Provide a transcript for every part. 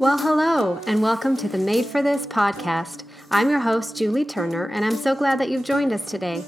Well, hello, and welcome to the Made for This podcast. I'm your host, Julie Turner, and I'm so glad that you've joined us today.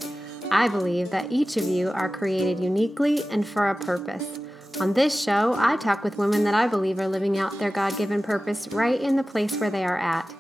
I believe that each of you are created uniquely and for a purpose. On this show, I talk with women that I believe are living out their God given purpose right in the place where they are at.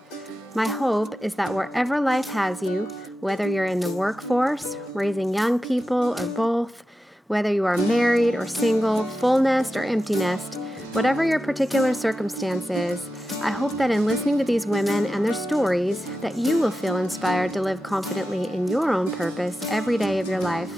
My hope is that wherever life has you, whether you're in the workforce, raising young people, or both, whether you are married or single, full nest or empty nest, Whatever your particular circumstance is, I hope that in listening to these women and their stories that you will feel inspired to live confidently in your own purpose every day of your life.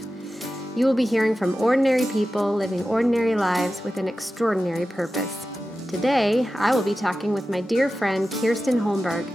You will be hearing from ordinary people living ordinary lives with an extraordinary purpose. Today, I will be talking with my dear friend Kirsten Holmberg.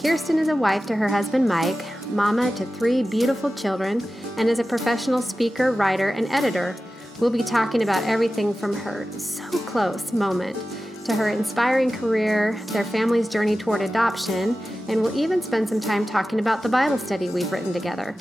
Kirsten is a wife to her husband Mike, mama to three beautiful children, and is a professional speaker, writer, and editor. We'll be talking about everything from her so close moment to her inspiring career, their family's journey toward adoption, and we'll even spend some time talking about the Bible study we've written together.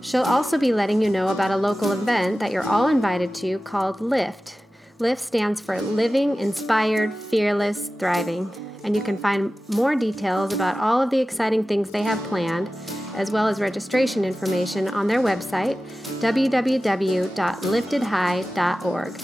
She'll also be letting you know about a local event that you're all invited to called LIFT. LIFT stands for Living Inspired Fearless Thriving, and you can find more details about all of the exciting things they have planned as well as registration information on their website, www.liftedhigh.org.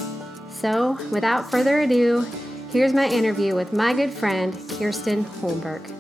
So, without further ado, here's my interview with my good friend, Kirsten Holmberg.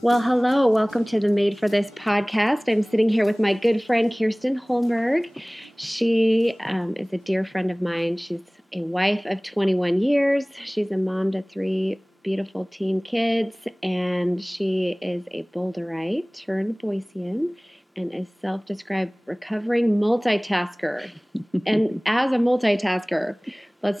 Well, hello. Welcome to the Made for This podcast. I'm sitting here with my good friend, Kirsten Holmberg. She um, is a dear friend of mine. She's a wife of 21 years. She's a mom to three beautiful teen kids, and she is a Boulderite turned Boisean and a self described recovering multitasker. and as a multitasker, let's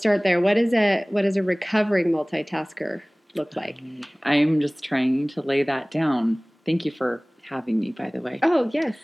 start there. What is a what is a recovering multitasker look like? I'm just trying to lay that down. Thank you for having me, by the way. Oh, yes.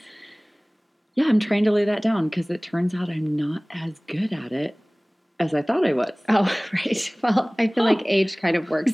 Yeah, I'm trying to lay that down because it turns out I'm not as good at it as I thought I was. Oh, right. Well, I feel oh. like age kind of works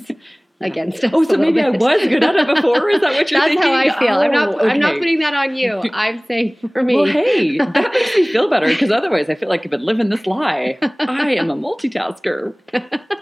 against us. Oh, so maybe bit. I was good at it before. Is that what you're That's thinking? how I feel. Oh, I'm not. Okay. I'm not putting that on you. I'm saying for me. Well, hey, that makes me feel better because otherwise, I feel like I've been living this lie. I am a multitasker,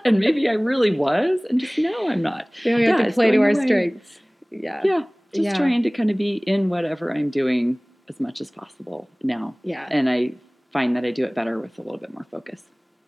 and maybe I really was, and just now I'm not. Yeah, we yeah, have to play to our strengths. Yeah. Yeah. Just yeah. trying to kind of be in whatever I'm doing as much as possible now. Yeah. And I find that I do it better with a little bit more focus.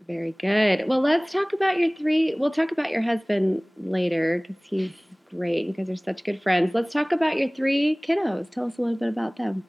Very good. Well, let's talk about your three. We'll talk about your husband later because he's great. You guys are such good friends. Let's talk about your three kiddos. Tell us a little bit about them.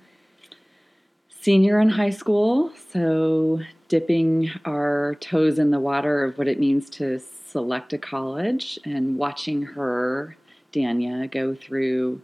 Senior in high school, so dipping our toes in the water of what it means to select a college and watching her, Dania, go through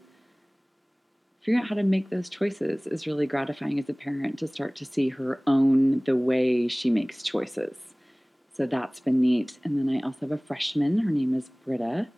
figuring out how to make those choices is really gratifying as a parent to start to see her own the way she makes choices. So that's been neat. And then I also have a freshman. Her name is Britta.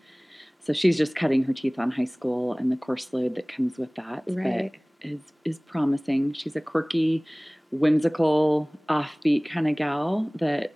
So she's just cutting her teeth on high school and the course load that comes with that. Right. is is promising. She's a quirky, whimsical, offbeat kind of gal that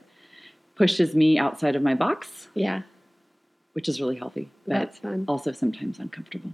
pushes me outside of my box. Yeah. Which is really healthy. That's fun. Also sometimes uncomfortable.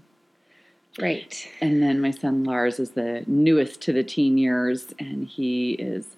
Right. And then my son Lars is the newest to the teen years, and he is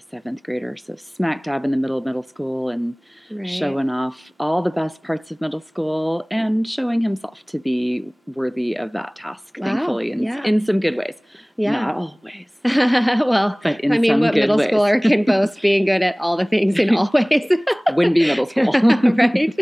a seventh grader, so smack dab in the middle of middle school and right. showing off all the best parts of middle school and showing himself to be worthy of that task, wow. thankfully, in, yeah. in some good ways. Yeah. Not always. well, but in I mean, what middle ways. schooler can boast being good at all the things in all ways? Wouldn't be middle school. right?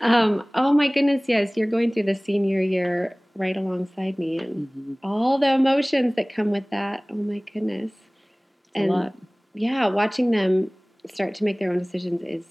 Um, oh my goodness, yes. You're going through the senior year right alongside me and mm-hmm. all the emotions that come with that. Oh my goodness. It's and a lot yeah, watching them start to make their own decisions is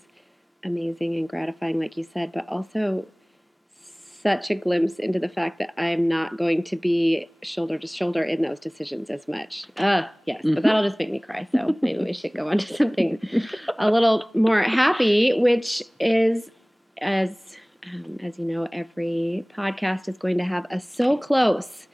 amazing and gratifying, like you said, but also such a glimpse into the fact that I'm not going to be shoulder to shoulder in those decisions as much. Uh, yes, mm-hmm. but that'll just make me cry. So maybe we should go on to something a little more happy, which is as um, as you know, every podcast is going to have a so close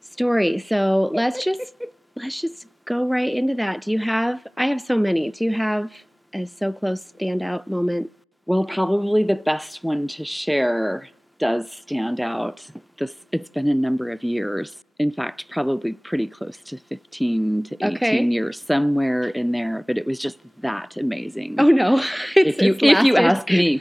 story. So let's just let's just go right into that. Do you have, I have so many. Do you have a so close standout moment? Well, probably the best one to share does stand out. This it's been a number of years. In fact, probably pretty close to 15 to 18 Okay. years somewhere in there, but it was just that amazing. Oh no. if you It's if you ask me.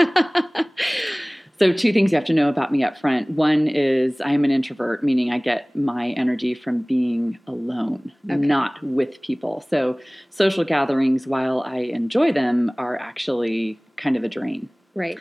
So, two things you have to know about me up front. One is I am an introvert, meaning I get my energy from being alone, Okay. not with people. So, social gatherings, while I enjoy them, are actually kind of a drain. right.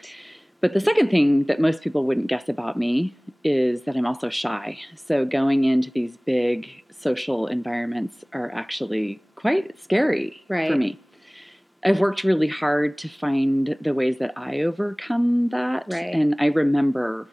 But the second thing that most people wouldn't guess about me is that I'm also shy. So, going into these big social environments are actually quite scary for me. I've worked really hard to find the ways that I overcome that. Right. And I remember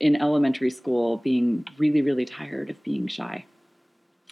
in elementary school being really, really tired of being shy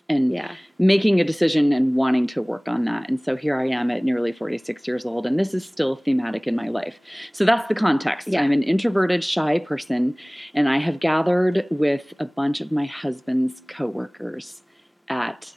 and Yeah. making a decision and wanting to work on that. And so here I am at nearly 46 years old, and this is still thematic in my life. So that's the context. Yeah. I'm an introverted, shy person, and I have gathered with a bunch of my husband's coworkers at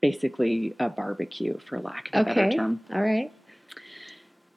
basically a barbecue, for lack of a better Okay. term. All right.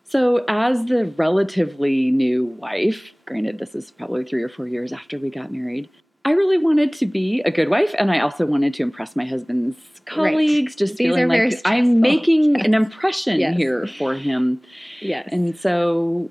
So, as the relatively new wife, granted, this is probably three or four years after we got married, I really wanted to be a good wife, and I also wanted to impress my husband's colleagues. Just These feeling like. I'm making Yes. an impression Yes. here for him. Yes. And so,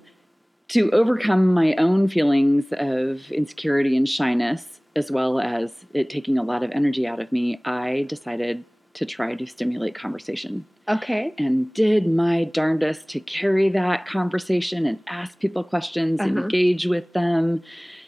to overcome my own feelings of insecurity and shyness, as well as it taking a lot of energy out of me, I decided to try to stimulate conversation okay. and did my darndest to carry that conversation and ask people questions, Uh-huh. engage with them.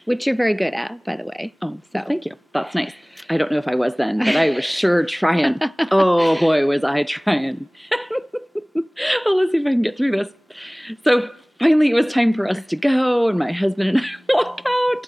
Which you're very good at, by the way. Oh, So. thank you. That's nice. I don't know if I was then, but I was sure trying. oh boy, was I trying. well, let's see if I can get through this. So finally, it was time for us to go, and my husband and I walk out.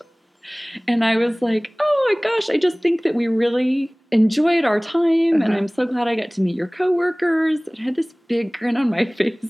And I was like, oh my gosh, I just think that we really enjoyed our time, and Uh-huh. I'm so glad I got to meet your coworkers. And I had this big grin on my face,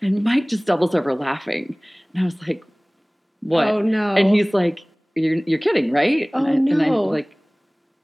and Mike just doubles over laughing. And I was like, what? Oh no. And he's like, "You're you're kidding, right?" Oh, and I, And no. I'm like,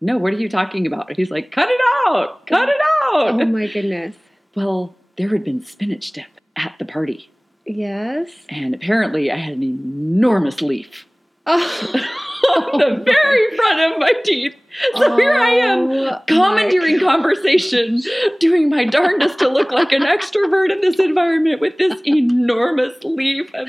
"No, what are you talking about?" And he's like, "Cut it out, cut it out." Oh my goodness. Well, there had been spinach dip at the party, Yes. and apparently I had an enormous leaf Oh. on the very front of my teeth. So here I am, Oh, commandeering conversation, doing my darndest to look like an extrovert in this environment with this enormous leaf of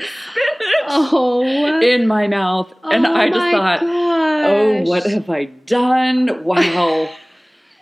spinach Oh. in my mouth, and Oh I just thought. Oh, what have I done? Wow.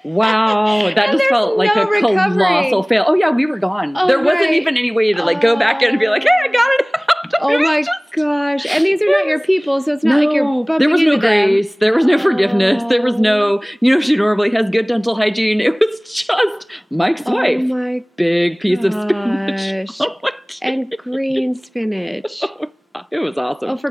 Wow. That just felt like no a recovery. colossal fail. Oh yeah, we were gone. Oh, there wasn't even any way to like go back in and be like, hey, I got it out. Oh It my gosh. And these are not your people, so it's not like you're bumping there was no into them. grace. There was no forgiveness. There was no, oh. you know, she normally has good dental hygiene. It was just Mike's Oh wife. my Big piece of spinach. gosh. Oh my and green spinach. it was awesome. Oh, for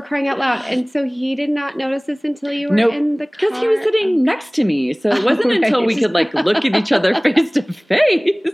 crying out loud. And so he did not notice this until you were Nope. in the car. Because he was sitting next to me, so it Oh, wasn't until we could like look at each other face to face.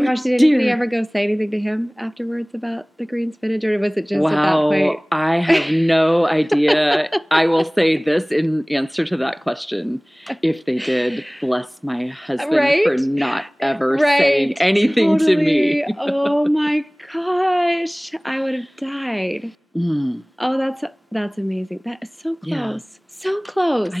Gosh, did anybody dear. ever go say anything to him afterwards about the green spinach, or was it just at that wow, point? I have no idea. I will say this in answer to that question. If they did, bless my husband Right? for not ever Right, saying anything to me. oh my gosh, I would have died. Mm, Oh, that's that's amazing. That is so Yeah. close, so close. I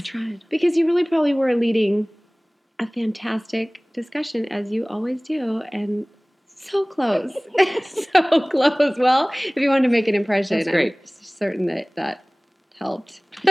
tried. because you really probably were leading a fantastic discussion as you always do, and so close, so close. Well, if you wanted to make an impression, That's great. I'm certain that that helped.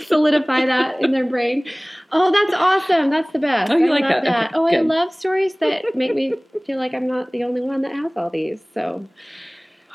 solidify that in their brain. Oh, that's awesome. That's the best. Oh, you I like love that? Okay, Oh, I love stories that make me feel like I'm not the only one that has all these. So,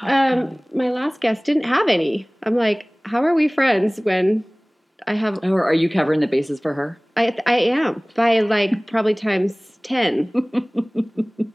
um, my last guest didn't have any. I'm like, how are we friends when I have? Or are you covering the bases for her? I I am by like probably times ten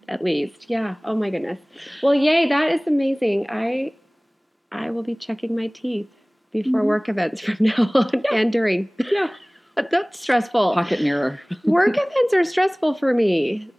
at least. Yeah. Oh my goodness. Well, yay! That is amazing. I I will be checking my teeth before Mhm. work events from now on and during. Yeah. That's stressful. Pocket mirror. Work events are stressful for me.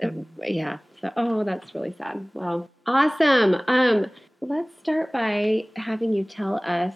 Yeah. So, oh, that's really sad. Well, awesome. Um, let's start by having you tell us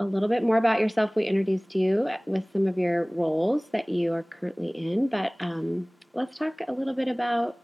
a little bit more about yourself. We introduced you with some of your roles that you are currently in, but um, let's talk a little bit about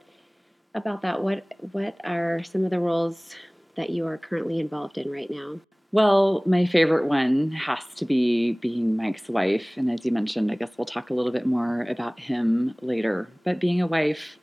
about that. What what are some of the roles that you are currently involved in right now? Well, my favorite one has to be being Mike's wife. And as you mentioned, I guess we'll talk a little bit more about him later. But being a wife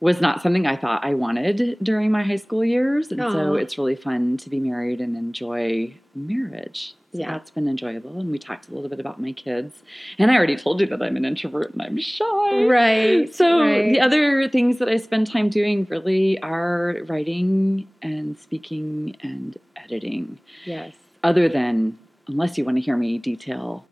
was not something I thought I wanted during my high school years. And so it's really fun to be married and enjoy marriage. So Yeah. that's been enjoyable. And we talked a little bit about my kids. And I already told you that I'm an introvert and I'm shy. Right. So right. the other things that I spend time doing really are writing and speaking and editing. yes. Other than unless you want to hear me detail,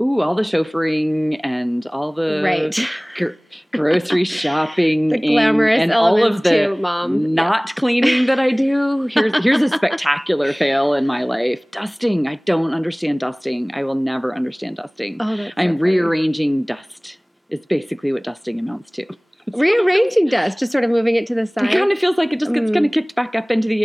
ooh, all the chauffeuring and all the Right. gr- grocery shopping, The glamorous and all of the too, Mom. not cleaning that I do. Here's here's a spectacular fail in my life. Dusting. I don't understand dusting. I will never understand dusting. Oh, that's I'm funny. rearranging dust. Is basically what dusting amounts to. Rearranging dust, just sort of moving it to the side. It kind of feels like it just gets Mm. kind of kicked back up into the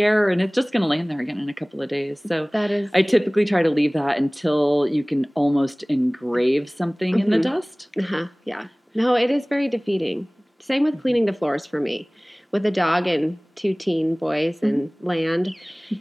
air and it's just going to land there again in a couple of days. So that is. I typically try to leave that until you can almost engrave something in the Mhm. dust. uh-huh, yeah. No, it is very defeating. Same with cleaning the floors for me. With a dog and two teen boys and land.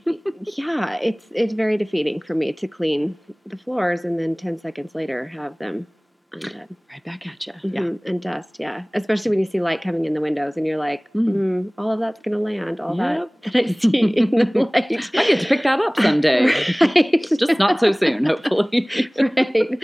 yeah, it's it's very defeating for me to clean the floors and then 10 seconds later have them Right back at you. Yeah. Mhm, And dust, yeah. Especially when you see light coming in the windows and you're like, Mhm. mm, all of that's going to land, all Yep. that that I see in the light. I get to pick that up someday. right. just not so soon, hopefully. right.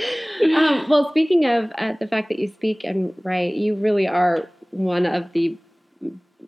Um, well, speaking of uh, the fact that you speak and write, you really are one of the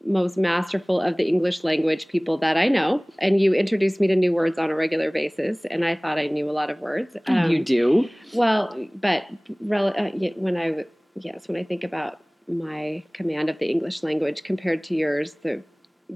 most masterful of the English language people that I know. And you introduce me to new words on a regular basis, and I thought I knew a lot of words. Um, you do. Well, but rel- uh, when I, yes, when I think about my command of the English language compared to yours, the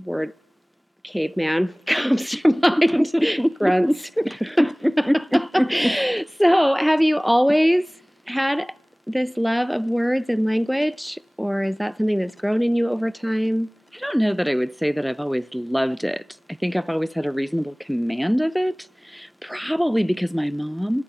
word caveman comes to mind. Grunts. so, have you always had this love of words and language, or is that something that's grown in you over time? I don't know that I would say that I've always loved it. I think I've always had a reasonable command of it, probably because my mom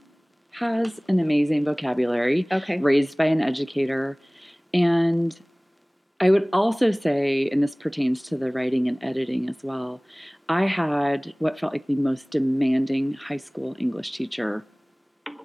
has an amazing vocabulary. Okay. raised by an educator. And I would also say, and this pertains to the writing and editing as well, I had what felt like the most demanding high school English teacher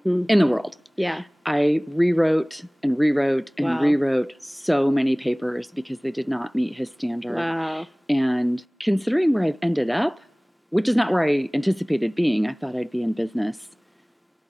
Hmm. in the world. Yeah. I rewrote and rewrote and Wow. rewrote so many papers because they did not meet his standard. Wow. And considering where I've ended up, which is not where I anticipated being, I thought I'd be in business.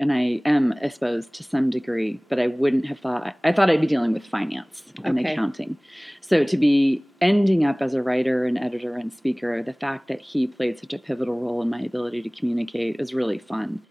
And I am, I suppose, to some degree, but I wouldn't have thought, I thought I'd be dealing with finance and Okay. accounting. So to be ending up as a writer and editor and speaker, the fact that he played such a pivotal role in my ability to communicate is really fun.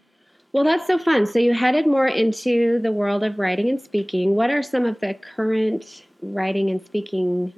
Well, that's so fun. So you headed more into the world of writing and speaking. What are some of the current writing and speaking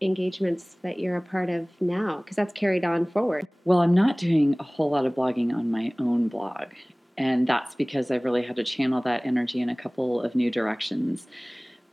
engagements that you're a part of now? Because that's carried on forward. Well, I'm not doing a whole lot of blogging on my own blog. And that's because I've really had to channel that energy in a couple of new directions.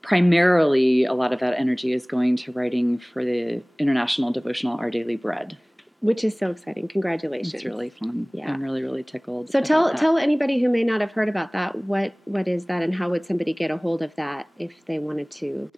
Primarily, a lot of that energy is going to writing for the international devotional Our Daily Bread. Which is so exciting. Congratulations. It's really fun. Yeah. I'm really, really tickled. So tell that. tell anybody who may not have heard about that what what is that and how would somebody get a hold of that if they wanted to?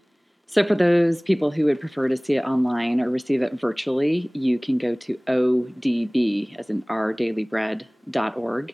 So, for those people who would prefer to see it online or receive it virtually, you can go to ODB, as in our daily ourdailybread.org.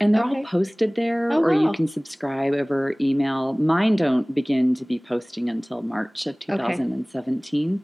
And they're Okay. all posted there, Oh, or you can subscribe over email. Mine don't begin to be posting until March of 2017,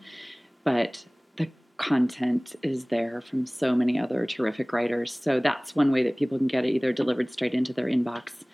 but the content is there from so many other terrific writers. So, that's one way that people can get it either delivered straight into their inbox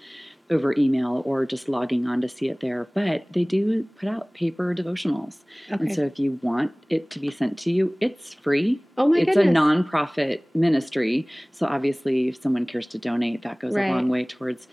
over email or just logging on to see it there. But they do put out paper devotionals. Okay. And so if you want it to be sent to you, it's free. oh my it's goodness. a nonprofit ministry. So obviously, if someone cares to donate, that goes Right. a long way towards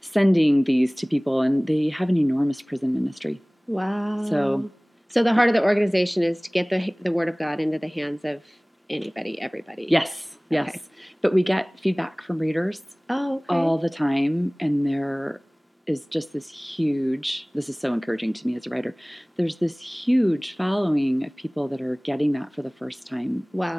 sending these to people. And they have an enormous prison ministry. Wow. So- So the heart of the organization is to get the the word of God into the hands of anybody, everybody. Yes, yes. Okay. But we get feedback from readers Oh, okay. all the time. And there is just this huge, this is so encouraging to me as a writer. There's this huge following of people that are getting that for the first time wow.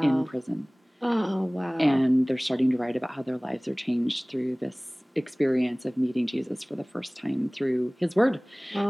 in prison. oh, wow. and they're starting to write about how their lives are changed through this experience of meeting Jesus for the first time through his word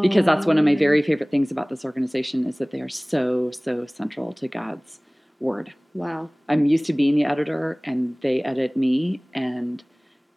because that's one of my Oh. very favorite things about this organization is that they are so so central to God's word. Wow. I'm used to being the editor and they edit me and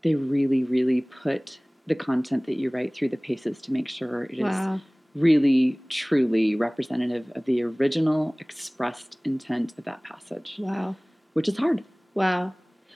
they really, really put the content that you write through the paces to make sure it is Wow. really, truly representative of the original expressed intent of that passage, Wow. which is hard. Wow.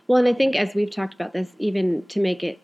Well, and I think as we've talked about this, even to make it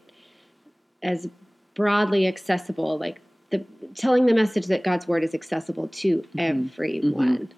as broadly accessible, like the telling the message that God's word is accessible to mm-hmm. Mm-hmm. everyone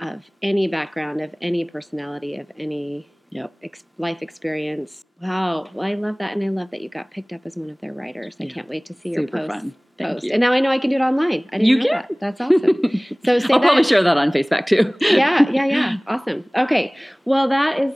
of any background, of any personality, of any Yep. ex- life experience. Wow. Well, I love that. And I love that you got picked up as one of their writers. I Yeah. can't wait to see your Super post. fun. Thank post. you. And now I know I can do it online. I didn't You know can. that. That's awesome. So say I'll that. probably share that on Facebook too. yeah, yeah, yeah. Awesome. Okay. Well, that is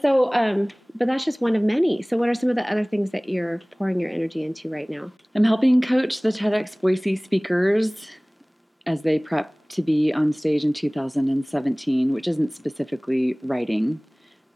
so. Um, but that's just one of many. So, what are some of the other things that you're pouring your energy into right now? I'm helping coach the TEDx Boise speakers as they prep to be on stage in 2017, which isn't specifically writing.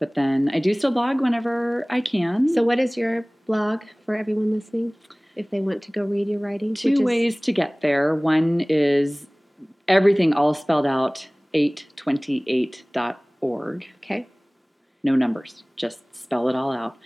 But then I do still blog whenever I can. So, what is your blog for everyone listening? If they want to go read your writing, two is- ways to get there. One is everything all spelled out 828.org. Okay. No numbers, just spell it all out.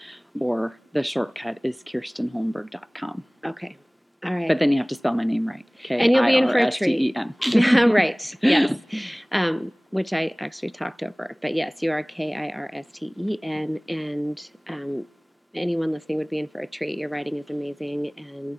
Or the shortcut is kirstenholmberg.com. Okay. All right. But then you have to spell my name right. K And you'll be in for a treat. N. right. Yes. Um, which I actually talked over. But yes, you are K I R S T E N. And um, anyone listening would be in for a treat. Your writing is amazing. And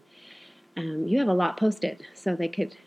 um, you have a lot posted. So they could.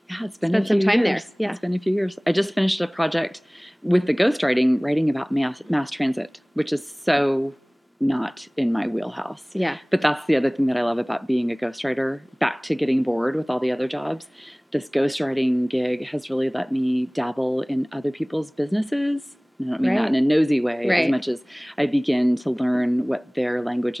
Yeah, it's been Spend some time there. Yeah. It's been a few years. I just finished a project with the ghostwriting, writing about mass, mass transit, which is so not in my wheelhouse. Yeah. But that's the other thing that I love about being a ghostwriter. Back to getting bored with all the other jobs, this ghostwriting gig has really let me dabble in other people's businesses. And I don't mean Right. that in a nosy way Right. as much as I begin to learn what their language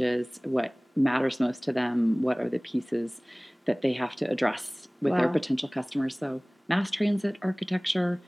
is, what matters most to them, what are the pieces that they have to address with their potential customers. So, mass transit architecture,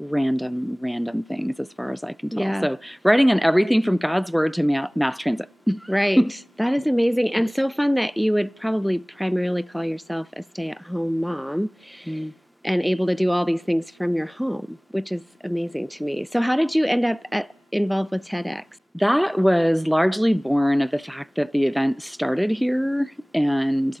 random, random things as far as I can tell. Yeah. So, writing on everything from God's word to ma- mass transit. Right. that is amazing. And so fun that you would probably primarily call yourself a stay at home mom Mm. and able to do all these things from your home, which is amazing to me. So, how did you end up at, involved with TEDx? That was largely born of the fact that the event started here, and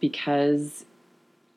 because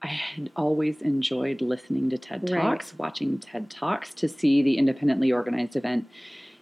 I had always enjoyed listening to TED Right. Talks, watching TED Talks to see the independently organized event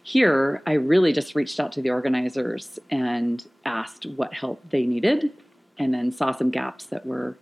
here, I really just reached out to the organizers and asked what help they needed, and then saw some gaps that were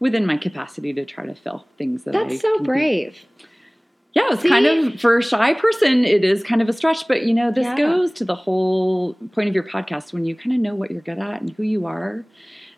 within my capacity to try to fill things that I That's so can do. brave. Yeah, it's kind of for a shy person, it is kind of a stretch. But you know, this Yeah. goes to the whole point of your podcast. When you kind of know what you're good at and who you are,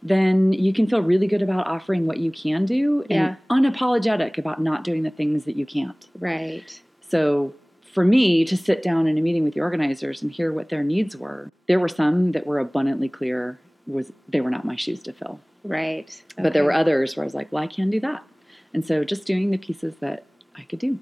then you can feel really good about offering what you can do Yeah. and unapologetic about not doing the things that you can't. Right. So for me to sit down in a meeting with the organizers and hear what their needs were, there were some that were abundantly clear was they were not my shoes to fill. Right. But there were others where I was like, well, I can do that. And so just doing the pieces that I could do.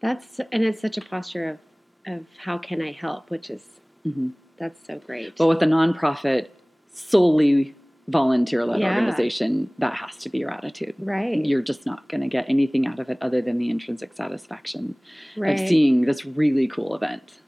That's and it's such a posture of of how can I help, which is Mhm. that's so great. But with a nonprofit, solely volunteer led Yeah. organization, that has to be your attitude. right. You're just not going to get anything out of it other than the intrinsic satisfaction right. of seeing this really cool event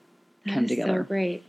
That come together. So great.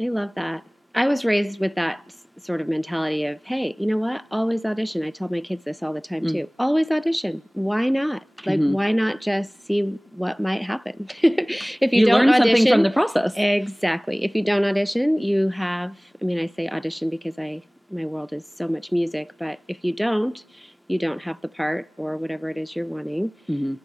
I love that. I was raised with that sort of mentality of, hey, you know what? Always audition. I tell my kids this all the time Mm. too. Always audition. Why not? Like, Mhm. why not just see what might happen? if you, You, don't learn audition, something from the process. Exactly. If you don't audition, you have. I mean, I say audition because I my world is so much music, but if you don't, you don't have the part or whatever it is you're wanting. Mhm.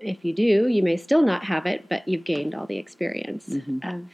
If you do, you may still not have it, but you've gained all the experience Mhm. of,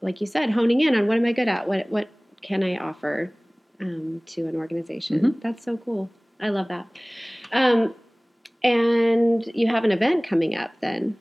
like you said, honing in on what am I good at? What what can I offer um, to an organization? Mhm. That's so cool. I love that. Um, and you have an event coming up then,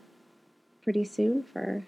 pretty soon for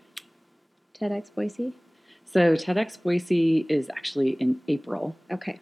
TEDx Boise. So TEDx Boise is actually in April, Okay.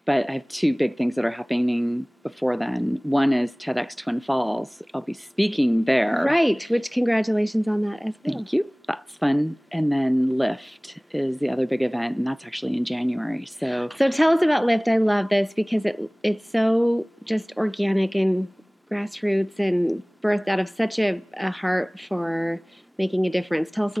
But I have two big things that are happening before then. One is TEDx Twin Falls. I'll be speaking there. Right. Which congratulations on that as well. Thank you. That's fun. And then Lift is the other big event, and that's actually in January. So So tell us about LIFT. I love this because it it's so just organic and grassroots and birthed out of such a, a heart for making a difference. Tell us a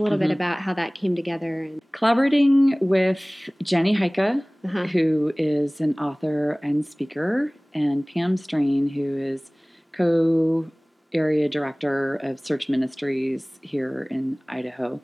little bit Mhm. about how that came together. And Collaborating with Jenny Heike, uh-huh. who is an author and speaker, and Pam Strain, who is co area director of search ministries here in Idaho.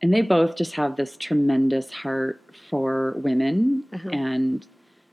And they both just have this tremendous heart for women Uh-huh. and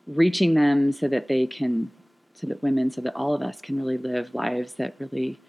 reaching them so that they can, so that women, so that all of us can really live lives that really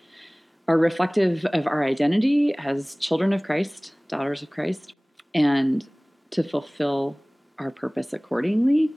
are reflective of our identity as children of Christ, daughters of Christ, and to fulfill our purpose accordingly.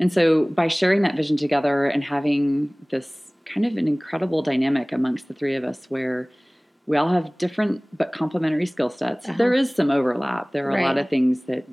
And so, by sharing that vision together and having this kind of an incredible dynamic amongst the three of us where we all have different but complementary skill sets, Uh-huh. there is some overlap. There are a lot of things that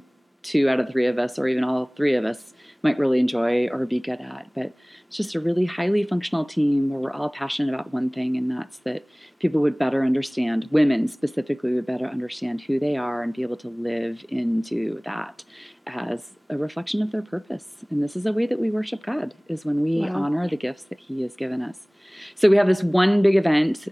two out of three of us, or even all three of us, might really enjoy or be good at. But it's just a really highly functional team where we're all passionate about one thing, and that's that people would better understand, women specifically, would better understand who they are and be able to live into that as a reflection of their purpose. And this is a way that we worship God, is when we Wow. honor the gifts that He has given us. So we have this one big event.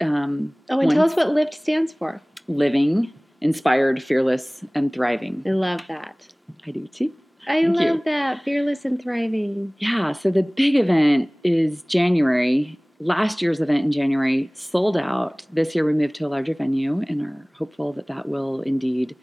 Um, Oh, and tell us what LIFT stands for. living, inspired, fearless, and thriving. I love that. I do too. I Thank you. love that. Fearless and thriving. Yeah, so the big event is January. Last year's event in January sold out. This year we moved to a larger venue and are hopeful that that will indeed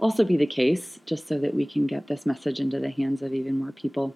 also be the case, just so that we can get this message into the hands of even more people.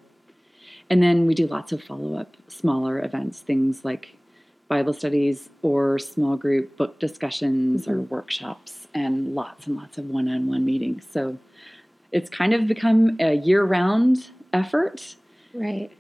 And then we do lots of follow up, smaller events, things like Bible studies or small group book discussions or Mhm. workshops, and lots and lots of one on one meetings. So it's kind of become a year round effort Right.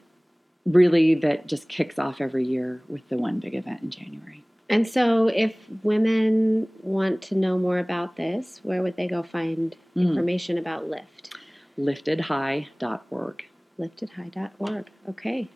really that just kicks off every year with the one big event in January. And so, if women want to know more about this, where would they go find Mm. information about LIFT? Liftedhigh.org. liftedhigh.org. Okay.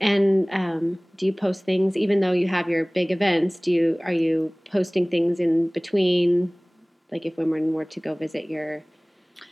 And um, do you post things even though you have your big events? Do you are you posting things in between? Like if women were to go visit your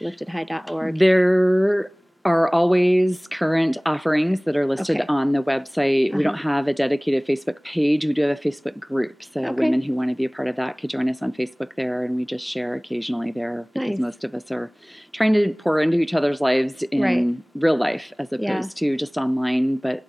liftedhigh.org. There are always current offerings that are listed Okay. on the website. Uh-huh. We don't have a dedicated Facebook page. We do have a Facebook group. So Okay. women who want to be a part of that could join us on Facebook there and we just share occasionally there because Nice. most of us are trying to pour into each other's lives in Right. real life as opposed Yeah. to just online, but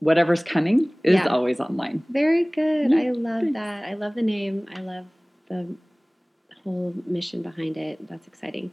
whatever's coming is Yeah. always online. Very good. Yeah, I love thanks. that. I love the name. I love the whole mission behind it. That's exciting.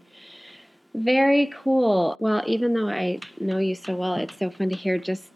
Very cool. Well, even though I know you so well, it's so fun to hear just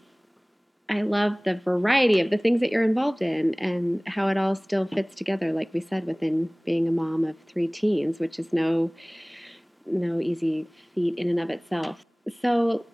I love the variety of the things that you're involved in and how it all still fits together like we said within being a mom of 3 teens, which is no no easy feat in and of itself. So,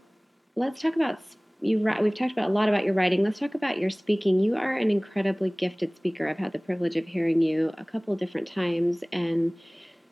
let's talk about you we've talked about a lot about your writing. Let's talk about your speaking. You are an incredibly gifted speaker. I've had the privilege of hearing you a couple different times and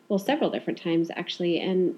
well several different times actually. And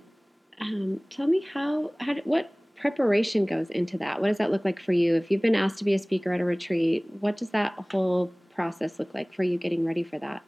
um, tell me how how what preparation goes into that? What does that look like for you? If you've been asked to be a speaker at a retreat what does that whole process look like for you getting ready for that?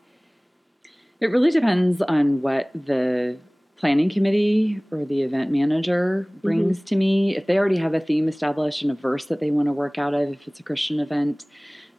It really depends on what the planning committee or the event manager brings to me. If they already have a theme established and a verse that they want to work out of, if it's a Christian event,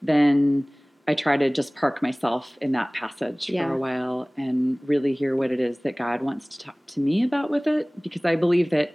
then I try to just park myself in that passage Yeah. for a while and really hear what it is that God wants to talk to me about with it. Because I believe that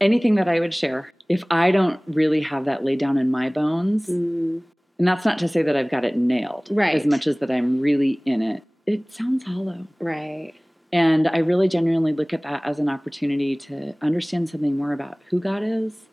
anything that I would share, if I don't really have that laid down in my bones, Mm, and that's not to say that I've got it nailed Right. as much as that I'm really in it, it sounds hollow. right And I really genuinely look at that as an opportunity to understand something more about who God is,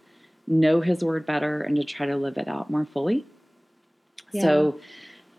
know His Word better, and to try to live it out more fully. So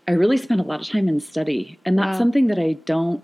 I really spent a lot of time in study. And that's Wow. something that I don't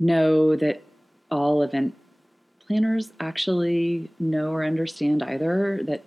know that all event planners actually know or understand either. That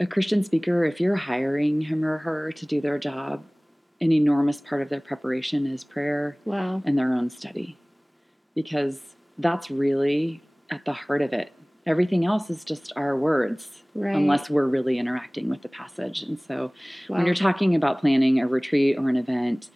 a Christian speaker, if you're hiring him or her to do their job, an enormous part of their preparation is prayer wow and their own study because that's really at the heart of it. Everything else is just our words, right unless we're really interacting with the passage. And so, when you're talking about planning a retreat or an event,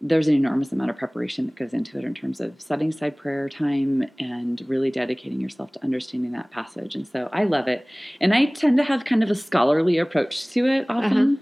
there's an enormous amount of preparation that goes into it in terms of setting aside prayer time and really dedicating yourself to understanding that passage. And so, I love it. And I tend to have kind of a scholarly approach to it uh-huh. often.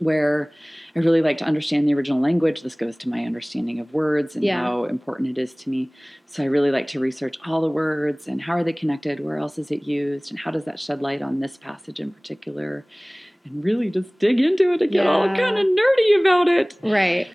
Where I really like to understand the original language. This goes to my understanding of words and Yeah. how important it is to me. So I really like to research all the words and how are they connected, where else is it used, and how does that shed light on this passage in particular, and really just dig into it and get all kind of nerdy about it. Right.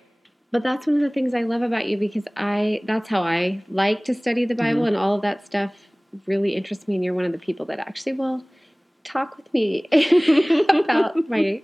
But that's one of the things I love about you because I that's how I like to study the Bible Mm-hmm. and all of that stuff really interests me and you're one of the people that actually will talk with me about my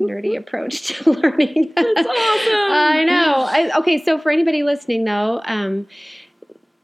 nerdy approach to learning. That's awesome. I know. I, okay, so for anybody listening though, um,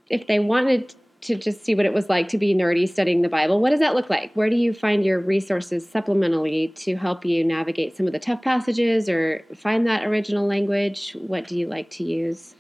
if they wanted to just see what it was like to be nerdy studying the Bible, what does that look like? Where do you find your resources supplementally to help you navigate some of the tough passages or find that original language? What do you like to use?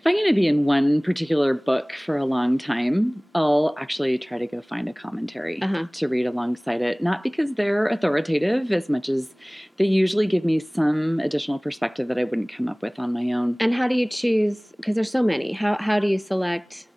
If I'm going to be in one particular book for a long time, I'll actually try to go find a commentary Uh-huh. to read alongside it. Not because they're authoritative as much as they usually give me some additional perspective that I wouldn't come up with on my own. And how do you choose? Because there's so many. How how do you select?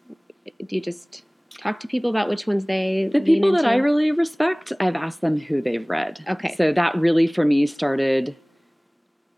Do you just talk to people about which ones they The people that? I really respect, I've asked them who they've read. Okay. So that really for me started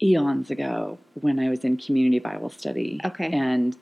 eons ago when I was in community Bible study. Okay. And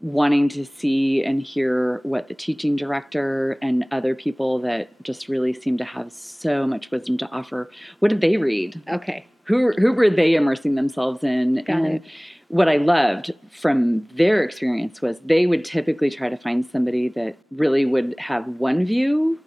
wanting to see and hear what the teaching director and other people that just really seem to have so much wisdom to offer, what did they read? okay. Who, who were they immersing themselves in? Got and it. what I loved from their experience was they would typically try to find somebody that really would have one view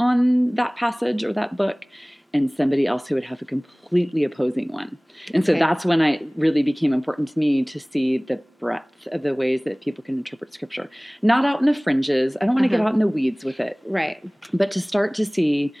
on that passage or that book and somebody else who would have a completely opposing one. And so Okay. that's when I really became important to me to see the breadth of the ways that people can interpret scripture. Not out in the fringes. I don't want to get Uh-huh. out in the weeds with it, Right. but to start to see,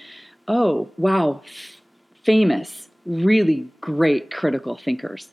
oh, wow, f- famous, really great critical thinkers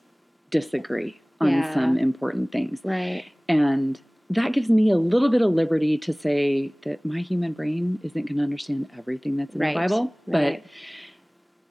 disagree on Yeah. some important things. Right. And that gives me a little bit of liberty to say that my human brain isn't going to understand everything that's in Right. the Bible, Right.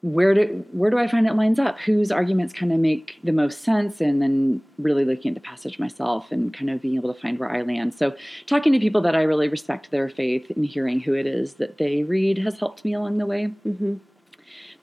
Where do where do I find it lines up? Whose arguments kind of make the most sense, and then really looking at the passage myself and kind of being able to find where I land. So, talking to people that I really respect their faith and hearing who it is that they read has helped me along the way. hmm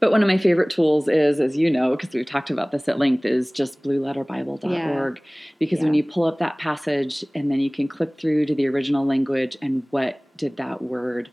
But one of my favorite tools is, as you know, because we've talked about this at length, is just blueletterbible.org. Because when you pull up that passage and then you can click through to the original language and what did that word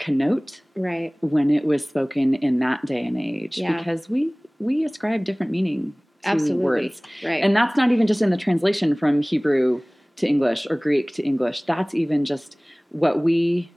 connote Right. when it was spoken in that day and age. Yeah. Because we we ascribe different meaning to Absolutely. words. Right. And that's not even just in the translation from Hebrew to English or Greek to English. That's even just what we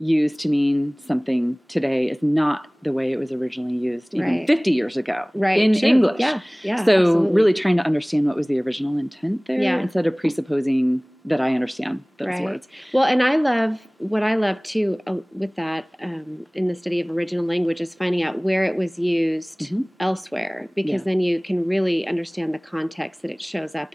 use to mean something today is not the way it was originally used even Right. 50 years ago right. in True. English. Yeah. Yeah. so absolutely. really trying to understand what was the original intent there Yeah. instead of presupposing that I understand those Right. words. Well, and I love what I love too uh, with that um, in the study of original language is finding out where it was used Mhm. elsewhere because Yeah. then you can really understand the context that it shows up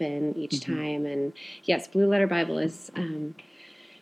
in each Mm-hmm. time. And yes, Blue Letter Bible is um,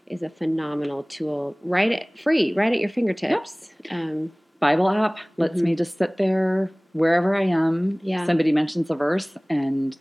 is a phenomenal tool. Right at free, right at your fingertips. Um, Bible app lets Mhm. me just sit there wherever I am. Yeah. Somebody mentions a verse and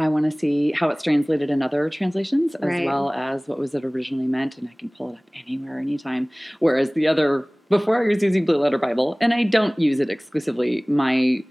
I want to see how it's translated in other translations as Right. well as what was it originally meant and I can pull it up anywhere anytime. Whereas the other before I was using Blue Letter Bible and I don't use it exclusively, my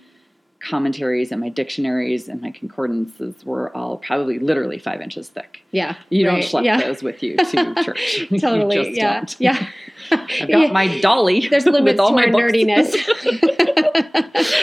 commentaries and my dictionaries and my concordances were all probably literally five inches thick. yeah, You right, don't schlep yeah. those with you to church. Totally. yeah, don't. yeah. I've got my dolly. There's limits with all to my nerdiness.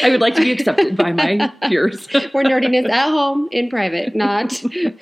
I would like to be accepted by my peers. We're nerdiness at home in private, not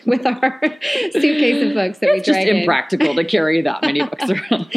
with our suitcase of books that we it's just drag in. impractical to carry that many books around.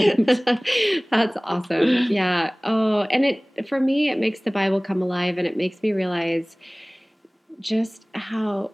That's awesome. Yeah. Oh, and it for me it makes the Bible come alive and it makes me realize just how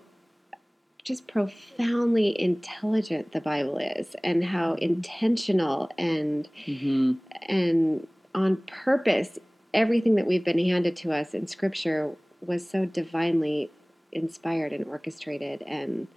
just profoundly intelligent the Bible is and how intentional and hmm and on purpose everything that we've been handed to us in scripture was so divinely inspired and orchestrated and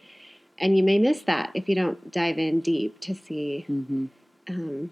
and you may miss that if you don't dive in deep to see hmm um,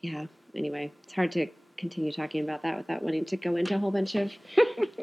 yeah anyway it's hard to continue talking about that without wanting to go into a whole bunch of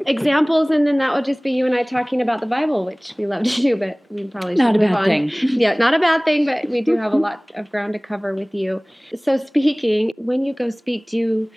examples and then that would just be you and i talking about the bible which we love to do but we probably should Not a move bad on. thing. yeah not a bad thing but we do have a lot of ground to cover with you so speaking when you go speak do you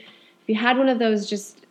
if you had one of those just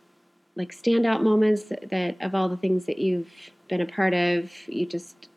like standout moments that, that of all the things that you've been a part of, you just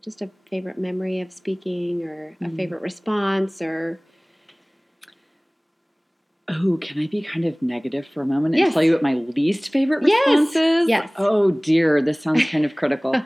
just a favorite memory of speaking or a Mm. favorite response or Oh, can I be kind of negative for a moment and Yes. tell you what my least favorite Yes. response is? Yes. Oh dear, this sounds kind of critical.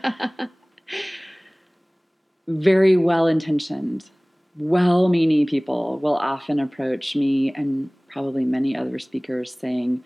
Very well intentioned, well meaning people will often approach me and probably many other speakers saying,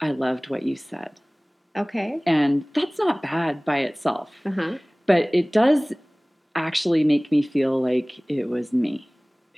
I loved what you said. okay. And that's not bad by itself, Uh-huh. but it does actually make me feel like it was me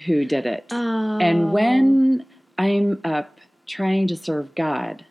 who did it. Oh. And when I'm up trying to serve God,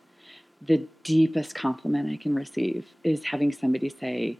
the deepest compliment I can receive is having somebody say,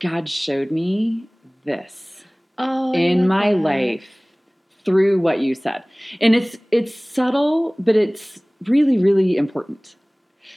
God showed me this oh, in my life through what you said. And it's it's subtle, but it's really, really important.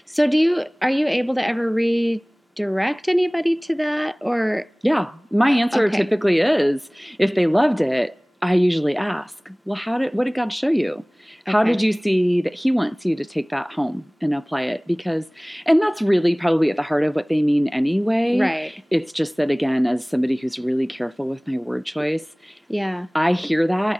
So do you are you able to ever redirect anybody to that or Yeah. My uh, answer Okay. typically is if they loved it, I usually ask, well, how did what did God show you? How Okay. did you see that he wants you to take that home and apply it? Because and that's really probably at the heart of what they mean anyway. right? It's just that again, as somebody who's really careful with my word choice, Yeah. I hear that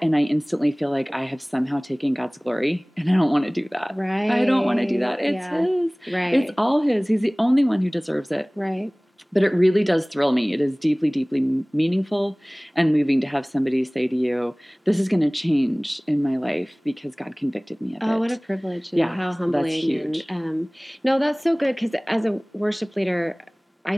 and I instantly feel like I have somehow taken God's glory and I don't want to do that. Right. I don't want to do that. It's Yeah. his. Right. It's all his. He's the only one who deserves it right. But it really does thrill me. It is deeply, deeply meaningful and moving to have somebody say to you, "This is going to change in my life because God convicted me of it." Oh, what a privilege and Yeah, how humbling. that's huge. And, um, no, that's so good because as a worship leader, I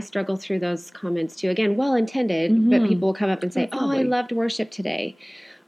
struggle through those comments too. Again, well intended, but Mhm. people will come up and say, "Oh, I loved worship today,"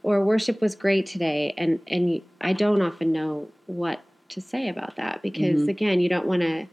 or "Worship was great today," and and I don't often know what to say about that because Mhm. again, you don't want to.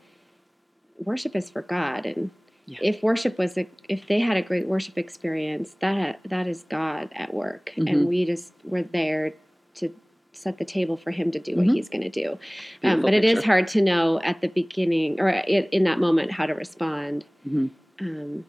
Worship is for God, and Yeah. if worship was a, if they had a great worship experience, that that is God at work, Mhm. and we just were there to set the table for Him to do what Mhm. He's going to do. Um, but it is hard to know at the beginning or in, in that moment how to respond. Mhm. Um,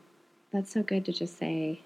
that's so good to just say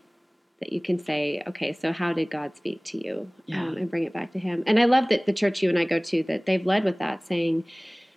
that you can say, okay, so how did God speak to you? Yeah. Um, and bring it back to Him. And I love that the church you and I go to that they've led with that, saying,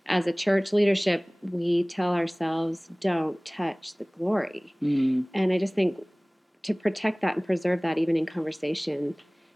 as a church leadership, we tell ourselves, don't touch the glory. Mm. And I just think to protect that and preserve that, even in conversation,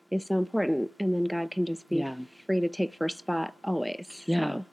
is so important. And then God can just be Yeah. free to take first spot always. Yeah. So,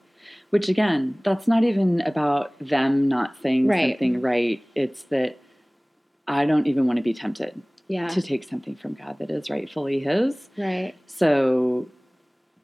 Which again, that's not even about them not saying Right. something right. It's that I don't even want to be tempted yeah. to take something from God that is rightfully His. right. So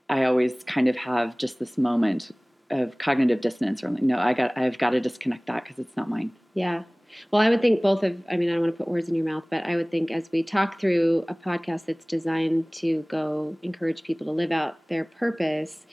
I always kind of have just this moment of cognitive dissonance or like, no, I got, I've got to disconnect that because it's not mine. Yeah. Well, I would think both of, I mean, I don't want to put words in your mouth, but I would think as we talk through a podcast that's designed to go encourage people to live out their purpose,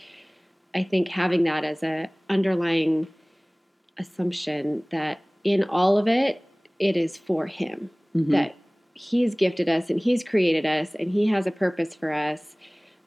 I think having that as a underlying assumption that in all of it, it is for Him, Mhm. that He's gifted us and He's created us and He has a purpose for us.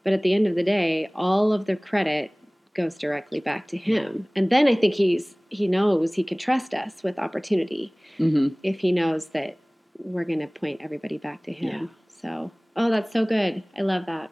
But at the end of the day, all of the credit goes directly back to Him. And then I think He's He knows He can trust us with opportunity Mhm. if He knows that we're going to point everybody back to Him. Yeah. So, oh, that's so good. I love that.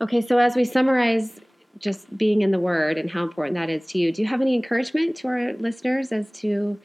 Okay, so as we summarize just being in the Word and how important that is to you, do you have any encouragement to our listeners as to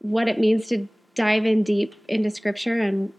what it means to dive in deep into Scripture and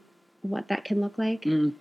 what that can look like? Mm.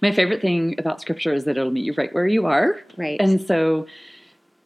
My favorite thing about scripture is that it'll meet you right where you are. Right. And so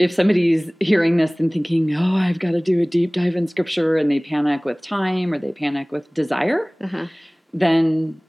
if somebody's hearing this and thinking, oh, I've got to do a deep dive in scripture and they panic with time or they panic with desire, uh-huh. then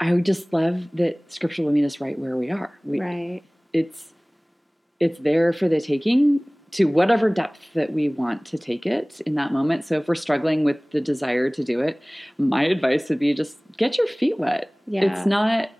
I would just love that scripture will meet us right where we are. We, Right. It's it's there for the taking to whatever depth that we want to take it in that moment. So if we're struggling with the desire to do it, my advice would be just get your feet wet. Yeah. It's not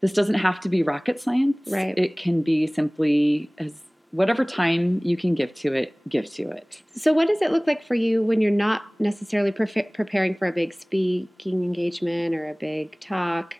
this doesn't have to be rocket science. Right. It can be simply as whatever time you can give to it, give to it. So, what does it look like for you when you're not necessarily prefe- preparing for a big speaking engagement or a big talk?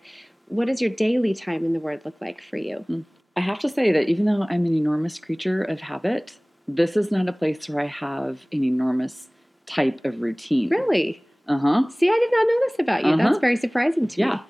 What does your daily time in the Word look like for you? I have to say that even though I'm an enormous creature of habit, this is not a place where I have an enormous type of routine. Really? Uh huh. See, I did not know this about you. That's Uh-huh. very surprising to Yeah. me. Yeah.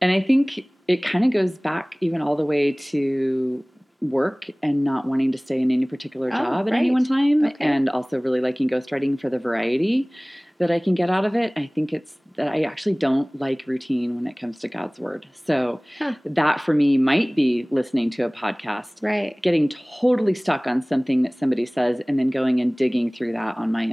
And I think it kind of goes back even all the way to work and not wanting to stay in any particular Oh, job at any one time, Okay. and also really liking ghostwriting for the variety that I can get out of it. I think it's that I actually don't like routine when it comes to God's word. So Huh. that for me might be listening to a podcast, Right. getting totally stuck on something that somebody says, and then going and digging through that on my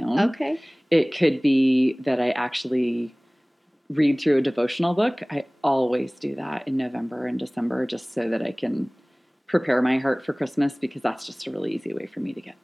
own. Okay. It could be that I actually read through a devotional book. I always do that in November and December just so that I can prepare my heart for Christmas because that's just a really easy way for me to get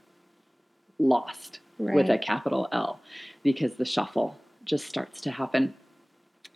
lost with a capital L because the shuffle just starts to happen.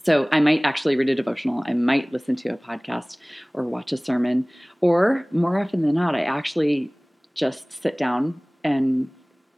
So I might actually read a devotional, I might listen to a podcast or watch a sermon, or more often than not, I actually just sit down and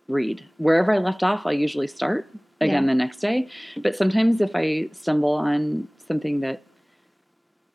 read. Wherever I left off, I'll usually start again Yeah. the next day. But sometimes if I stumble on something that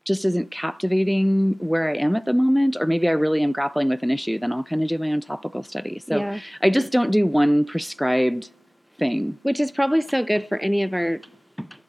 just isn't captivating where I am at the moment, or maybe I really am grappling with an issue, then I'll kind of do my own topical study. So Yeah. I just don't do one prescribed thing. Which is probably so good for any of our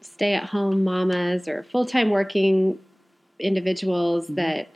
stay at home mamas or full time working individuals Mm-hmm. that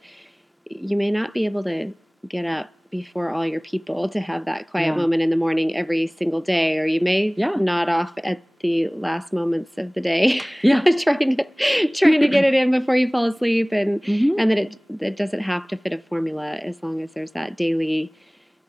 you may not be able to get up before all your people to have that quiet Yeah. moment in the morning every single day, or you may Yeah. nod off at the last moments of the day, Yeah. trying to trying to get it in before you fall asleep, and Mhm. and that it it doesn't have to fit a formula as long as there's that daily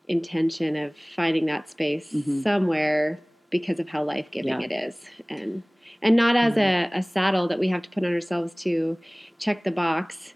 intention of finding that space Mhm. somewhere because of how life giving Yeah. it is and and not as a, a saddle that we have to put on ourselves to check the box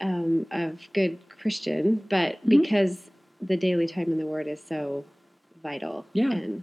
um, of good christian but Mhm. because the daily time in the word is so vital Yeah. and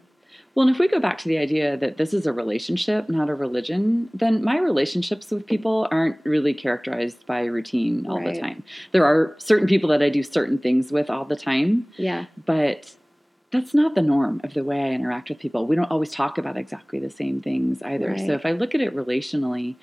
Well, and if we go back to the idea that this is a relationship, not a religion, then my relationships with people aren't really characterized by routine all Right. the time. There are certain people that I do certain things with all the time, yeah but that's not the norm of the way I interact with people. We don't always talk about exactly the same things either. Right. So if I look at it relationally,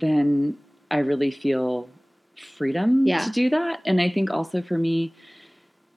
then I really feel freedom Yeah. to do that. And I think also for me,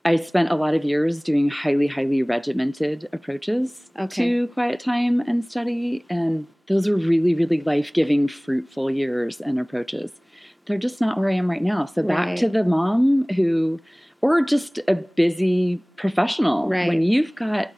I spent a lot of years doing highly, highly regimented approaches Okay. to quiet time and study. And those were really, really life giving, fruitful years and approaches. They're just not where I am right now. So back to the mom who, or just a busy professional, Right. when you've got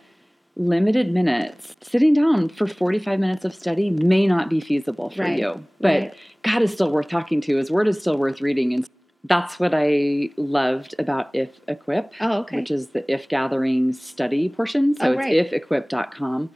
limited minutes, sitting down for 45 minutes of study may not be feasible for Right. you. But Right. God is still worth talking to. His word is still worth reading. And that's what I loved about If Equip, oh okay which is the If Gathering study portion. So Oh, it's right. ifequip.com.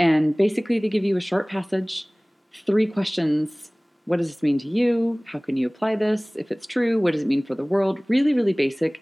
And basically, they give you a short passage, three questions. What does this mean to you? How can you apply this? If it's true, what does it mean for the world? Really, really basic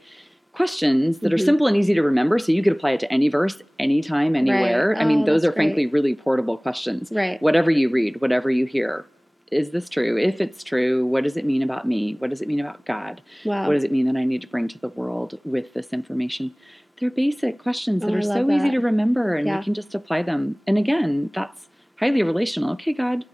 questions that are Mhm. simple and easy to remember. So you could apply it to any verse, anytime, anywhere. I mean, Oh, those are frankly really portable questions right whatever you read, whatever you hear. Is this true? If it's true, what does it mean about me? What does it mean about God? wow What does it mean that I need to bring to the world with this information? They're basic questions that Oh, I are so love easy to remember and Yeah. we can just apply them. And again, that's highly relational. Okay, God,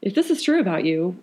if this is true about you,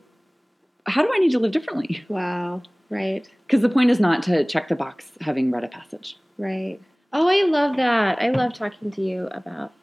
how do I need to live differently? wow right Because the point is not to check the box having read a passage. Right. Oh, I love that. I love talking to you about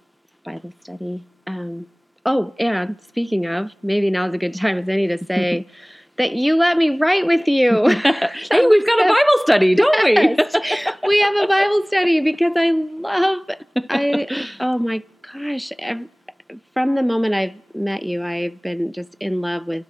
Bible study. Um, oh, and speaking of, maybe now's a good time as any to say that you let me write with you. hey, we've got a Bible study, don't we? Yes. we have a Bible study because I love, I, oh my gosh, from the moment I've met you, I've been just in love with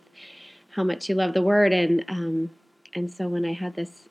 how much you love the word. And, um, and so when I had this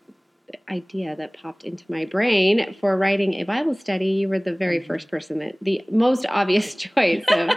idea that popped into my brain for writing a Bible study, you were the very Mm-hmm. first person that the most obvious choice of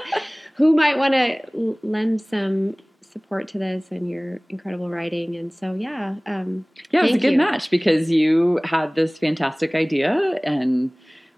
who might want to lend some support to this and your incredible writing. And so, yeah, um, Yeah, it was a good you. match because you had this fantastic idea and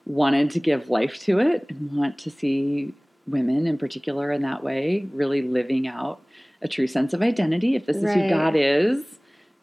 wanted to give life to it and want to see women in particular in that way really living out a true sense of identity. If this is who God is,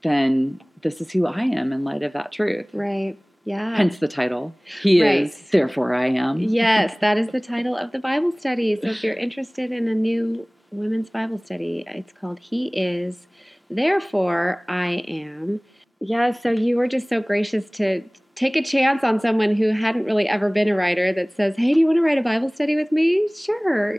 then this is who I am in light of that truth. right. Yeah. Hence the title. He Right. is, therefore I am. yes, that is the title of the Bible study. So if you're interested in a new women's Bible study, it's called He Is, Therefore I Am. Yeah, so you were just so gracious to take a chance on someone who hadn't really ever been a writer that says, Hey, do you want to write a Bible study with me? Sure.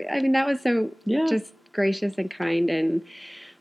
I mean, that was so Yeah. just gracious and kind and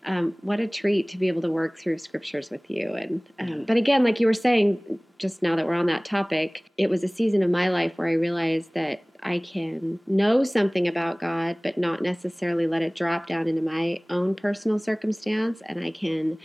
um, what a treat to be able to work through scriptures with you. And um, but again, like you were saying just now that we're on that topic, it was a season of my life where I realized that I can know something about God, but not necessarily let it drop down into my own personal circumstance, and I can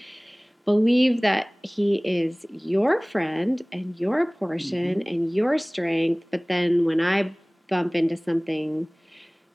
believe that he is your friend and your portion mm-hmm. and your strength but then when i bump into something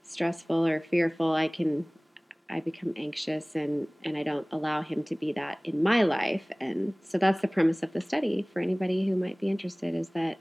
stressful or fearful i can i become anxious and and i don't allow him to be that in my life and so that's the premise of the study for anybody who might be interested is that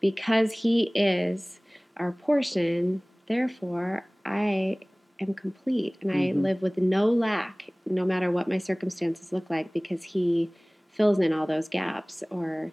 because he is our portion therefore i am complete and mm-hmm. I live with no lack, no matter what my circumstances look like, because He fills in all those gaps. Or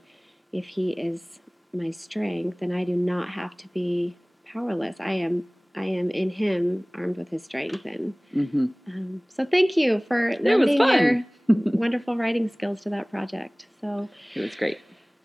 if He is my strength, then I do not have to be powerless. I am. I am in Him, armed with His strength, and mm-hmm. um, so thank you for lending your wonderful writing skills to that project. So it was great.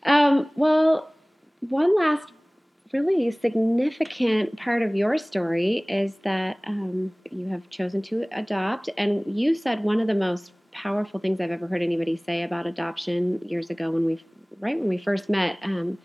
Um, well, one last really significant part of your story is that um, you have chosen to adopt. And you said one of the most powerful things I've ever heard anybody say about adoption years ago when we, right when we first met. Um,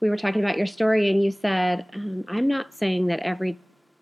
we were talking about your story, and you said, um, I'm not saying that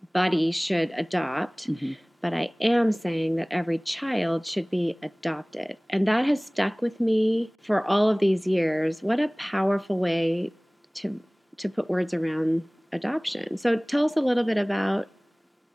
everybody should adopt. Mm-hmm but I am saying that every child should be adopted. And that has stuck with me for all of these years. What a powerful way to to put words around adoption. So tell us a little bit about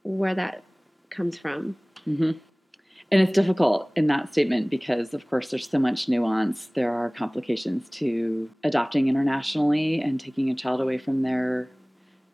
where that comes from. Mm-hmm. And it's difficult in that statement because, of course, there's so much nuance. There are complications to adopting internationally and taking a child away from their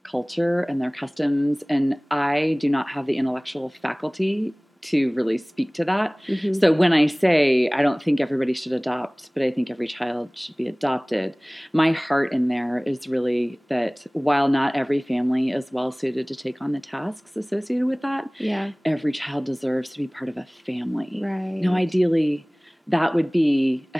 culture and their customs. And I do not have the intellectual faculty to really speak to that. Mm-hmm. So when I say I don't think everybody should adopt, but I think every child should be adopted, my heart in there is really that while not every family is well suited to take on the tasks associated with that, yeah. every child deserves to be part of a family. Right. Now ideally that would be a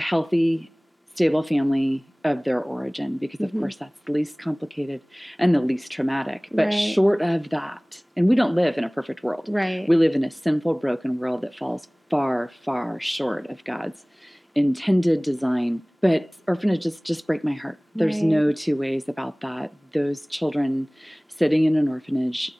healthy, stable family of their origin because of mm-hmm. course that's the least complicated and the least traumatic but right. short of that and we don't live in a perfect world right we live in a sinful broken world that falls far far short of god's intended design but orphanages just break my heart there's right. no two ways about that those children sitting in an orphanage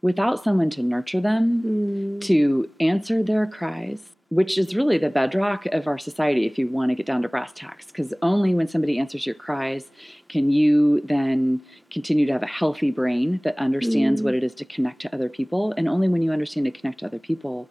without someone to nurture them mm. to answer their cries which is really the bedrock of our society if you want to get down to brass tacks because only when somebody answers your cries can you then continue to have a healthy brain that understands mm. what it is to connect to other people and only when you understand to connect to other people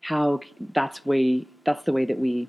how that's way that's the way that we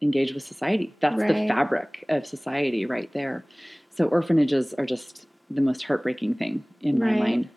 engage with society that's right. the fabric of society right there so orphanages are just the most heartbreaking thing in right. my mind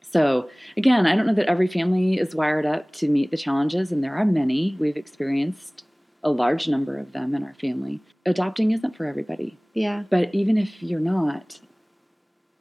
so, again, I don't know that every family is wired up to meet the challenges, and there are many. We've experienced a large number of them in our family. Adopting isn't for everybody. Yeah. But even if you're not,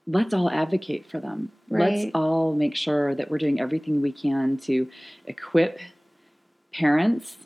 let's all advocate for them. Right. Let's all make sure that we're doing everything we can to equip parents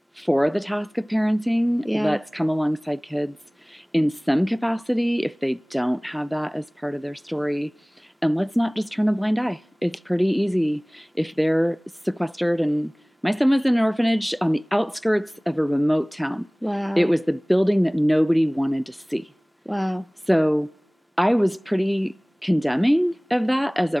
for the task of parenting. Yeah. Let's come alongside kids in some capacity if they don't have that as part of their story and let's not just turn a blind eye. It's pretty easy if they're sequestered and my son was in an orphanage on the outskirts of a remote town. Wow. It was the building that nobody wanted to see. Wow. So I was pretty condemning of that as a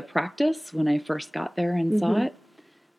practice when I first got there and mm-hmm. saw it.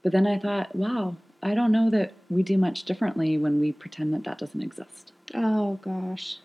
But then I thought, wow, I don't know that we do much differently when we pretend that that doesn't exist. Oh, gosh.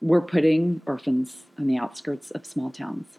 We're putting orphans on the outskirts of small towns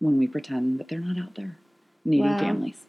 when we pretend that they're not out there needing wow. families.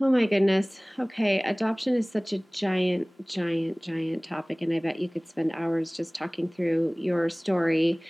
Oh my goodness. Okay, adoption is such a giant, giant, giant topic, and I bet you could spend hours just talking through your story.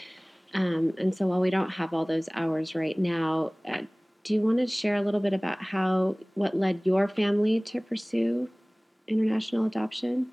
Um, and so, while we don't have all those hours right now, uh, do you want to share a little bit about how what led your family to pursue international adoption?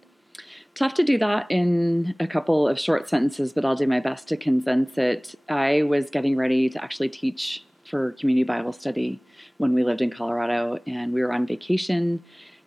Tough to do that in a couple of short sentences, but I'll do my best to condense it. I was getting ready to actually teach for community Bible study when we lived in Colorado, and we were on vacation.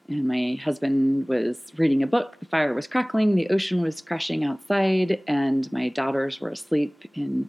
And my husband was reading a book. The fire was crackling, the ocean was crashing outside, and my daughters were asleep in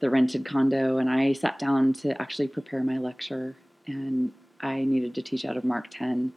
the rented condo. And I sat down to actually prepare my lecture, and I needed to teach out of Mark 10.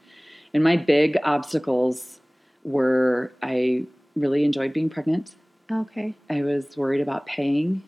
And my big obstacles were I really enjoyed being pregnant. Okay. I was worried about paying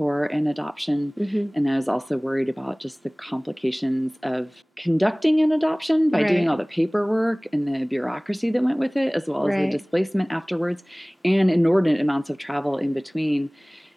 for an adoption. Mhm. And I was also worried about just the complications of conducting an adoption by doing all the paperwork and the bureaucracy that went with it, as well as Right. the displacement afterwards and inordinate amounts of travel in between.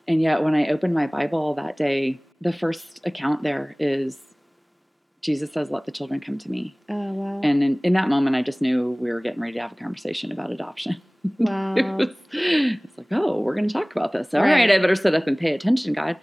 And yet, when I opened my Bible that day, the first account there is Jesus says, Let the children come to me. Oh wow. And in, in that moment, I just knew we were getting ready to have a conversation about adoption. wow. it was it's like, oh, we're going to talk about this. All right. Right. I better sit up and pay attention, God.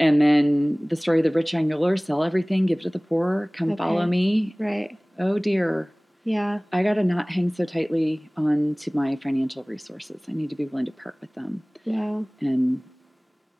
And then the story of the rich young ruler sell everything, give it to the poor, come Okay. follow me. right. Oh dear, Yeah. I got to not hang so tightly on to my financial resources. I need to be willing to part with them Yeah. and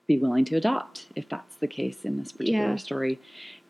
be willing to adopt if that's the case in this particular Yeah. story.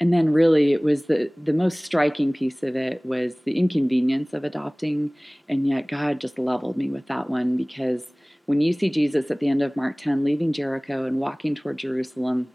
And then really it was the the most striking piece of it was the inconvenience of adopting and yet God just leveled me with that one because when you see Jesus at the end of Mark 10 leaving Jericho and walking toward Jerusalem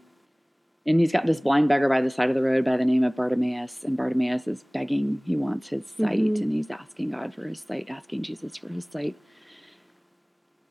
and he's got this blind beggar by the side of the road by the name of Bartimaeus and Bartimaeus is begging he wants his sight Mhm. and he's asking God for his sight asking Jesus for his sight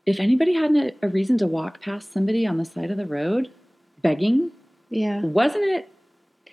if anybody had a, reason to walk past somebody on the side of the road begging, Yeah. wasn't it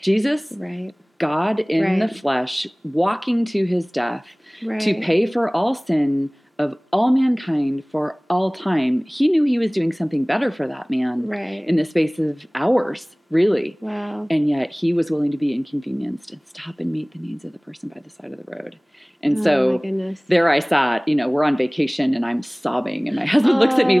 Jesus, Right. God in Right. the flesh, walking to his death Right. to pay for all sin of all mankind for all time? He knew he was doing something better for that man Right. in the space of hours, really. wow. And yet he was willing to be inconvenienced and stop and meet the needs of the person by the side of the road. And oh so there I sat, you know, we're on vacation and I'm sobbing. And my husband looks at me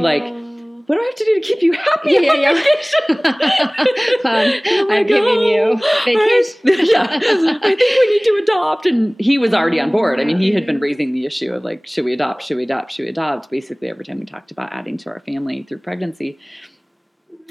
like, Oh. What do I have to do to keep you happy? Yeah, on yeah. vacation?" Um, I'm I'm like, giving you "Oh, vacation." I- yeah, I think we need to adopt. And he was already on board. I mean, he had been raising the issue of like, should we adopt? Should we adopt? Should we adopt? Basically, every time we talked about adding to our family through pregnancy.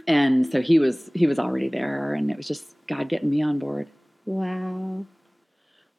And so he was he was already there, and it was just God getting me on board. Wow.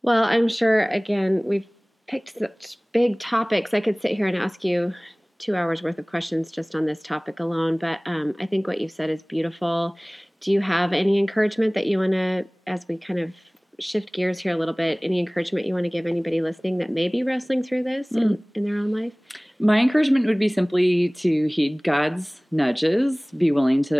Well, I'm sure, again, we've picked such big topics. I could sit here and ask you two hours worth of questions just on this topic alone, but um, I think what you've said is beautiful. Do you have any encouragement that you want to, as we kind of shift gears here a little bit, any encouragement you want to give anybody listening that may be wrestling through this in, in their own life? My encouragement would be simply to heed God's nudges, be willing to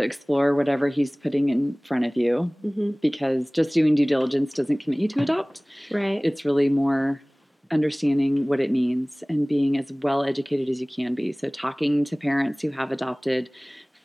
explore whatever He's putting in front of you, hmm because just doing due diligence doesn't commit you to adopt. Right. It's really more understanding what it means and being as well educated as you can be. So, talking to parents who have adopted,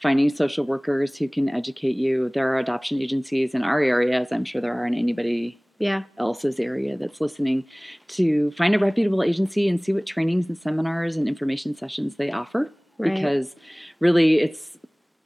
finding social workers who can educate you. There are adoption agencies in our area, as I'm sure there are in anybody yeah. else's area that's listening to find a reputable agency and see what trainings and seminars and information sessions they offer Right. because really it's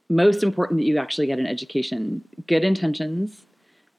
most important that you actually get an education good intentions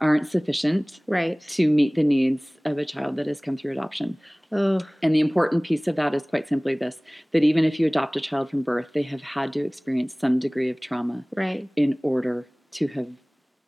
aren't sufficient Right. to meet the needs of a child that has come through adoption Oh, and the important piece of that is quite simply this that even if you adopt a child from birth they have had to experience some degree of trauma right. in order to have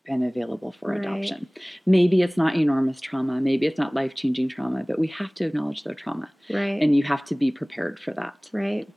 been available for Right. adoption. Maybe it's not enormous trauma, maybe it's not life changing trauma, but we have to acknowledge their trauma Right. and you have to be prepared for that. Right.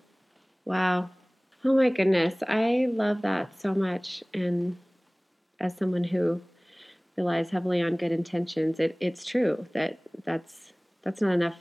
Wow. Oh my goodness. I love that so much. And as someone who relies heavily on good intentions, it, it's true that that's that's not enough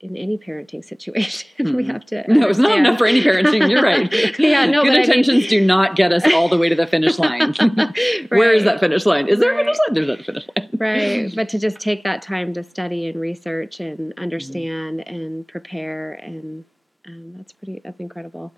in any parenting situation. we have to No, it's not enough for any parenting. You're right. Yeah, no, Good but I mean- intentions do not get us all the way to the finish line. Where is that finish line? Is there a finish line? There's not a finish line. right but to just take that time to study and research and understand and prepare and um, that's pretty that's incredible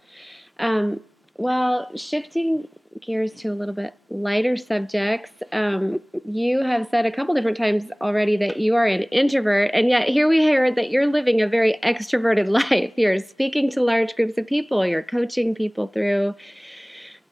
um, well shifting gears to a little bit lighter subjects um, you have said a couple different times already that you are an introvert and yet here we hear that you're living a very extroverted life you're speaking to large groups of people you're coaching people through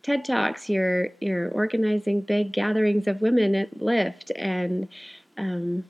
TED Talks, you're you're organizing big gatherings of women at LIFT, and um,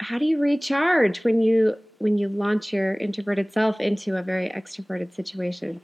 how do you recharge when you when you launch your introverted self into a very extroverted situation?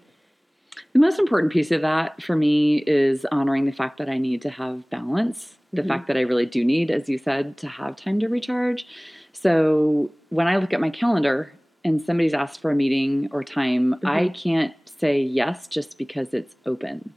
The most important piece of that for me is honoring the fact that I need to have balance, the Mhm. fact that I really do need, as you said, to have time to recharge. So when I look at my calendar and somebody's asked for a meeting or time, I can't say yes just because it's open.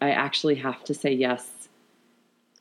I actually have to say yes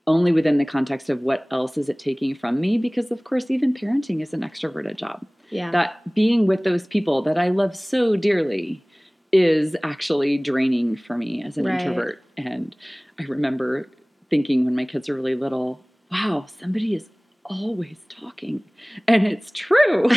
only within the context of what else is it taking from me because of course even parenting is an extroverted job Yeah. That being with those people that I love so dearly is actually draining for me as an Right. introvert. And I remember thinking when my kids are really little, wow, somebody is always talking. And it's true.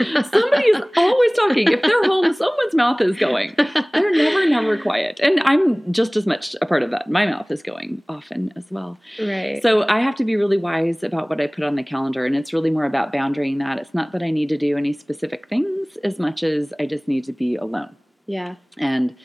somebody is always talking. If they're home, someone's mouth is going. They're never, never quiet. And I'm just as much a part of that. My mouth is going often as well. right. So I have to be really wise about what I put on the calendar. And it's really more about boundarying that. It's not that I need to do any specific things as much as I just need to be alone. Yeah. And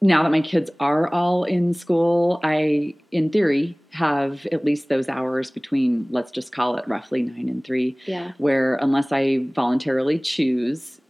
now that my kids are all in school, I, in theory, have at least those hours between, let's just call it roughly nine and three, Yeah. where unless I voluntarily choose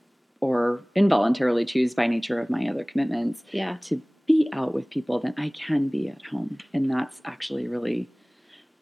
or involuntarily choose by nature of my other commitments Yeah. to be out with people, then I can be at home. And that's actually really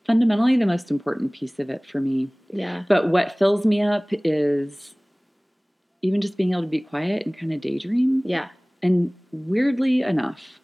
fundamentally the most important piece of it for me. Yeah. But what fills me up is even just being able to be quiet and kind of daydream. Yeah. And weirdly enough,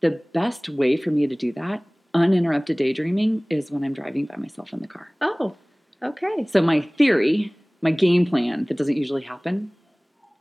the best way for me to do that, uninterrupted daydreaming, is when I'm driving by myself in the car. Oh, okay. So, my theory, my game plan that doesn't usually happen,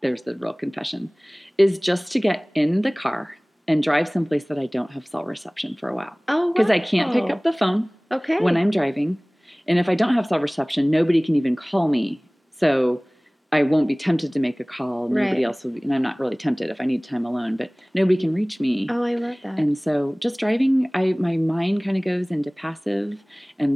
there's the real confession, is just to get in the car and drive someplace that I don't have cell reception for a while. Oh, Because I can't pick up the phone Okay. when I'm driving. And if I don't have cell reception, nobody can even call me. So I won't be tempted to make a call. Nobody Right. else will be, and I'm not really tempted if I need time alone, but nobody can reach me. Oh, I love that. And so just driving, I my mind kind of goes into passive, and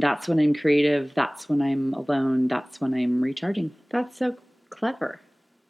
that's when I'm creative. That's when I'm alone. That's when I'm recharging. That's so clever,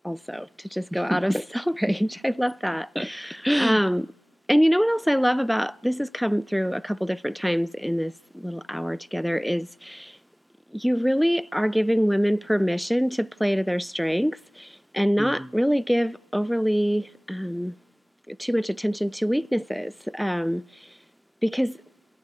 also, to just go out of cell range. I love that. Um, and you know what else I love about this has come through a couple different times in this little hour together is you really are giving women permission to play to their strengths and not really give overly um, too much attention to weaknesses. Um, because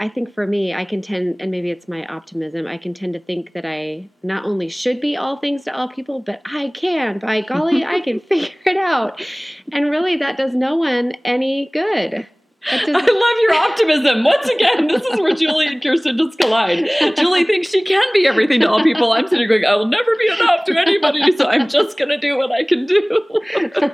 I think for me, I can tend, and maybe it's my optimism, I can tend to think that I not only should be all things to all people, but I can. By golly, I can figure it out. And really, that does no one any good. I love your optimism. Once again, this is where Julie and Kirsten just collide. Julie thinks she can be everything to all people. I'm sitting going, I will never be enough to anybody, so I'm just going to do what I can do.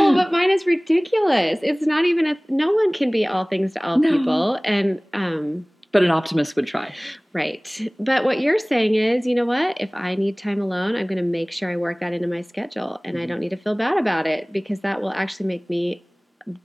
oh, but mine is ridiculous. It's not even a, no one can be all things to all No. people. And, um, but an optimist would try. Right. But what you're saying is, you know what? If I need time alone, I'm going to make sure I work that into my schedule and I don't need to feel bad about it because that will actually make me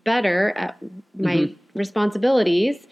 better at my Mhm. responsibilities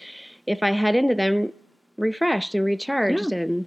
if I head into them refreshed and recharged and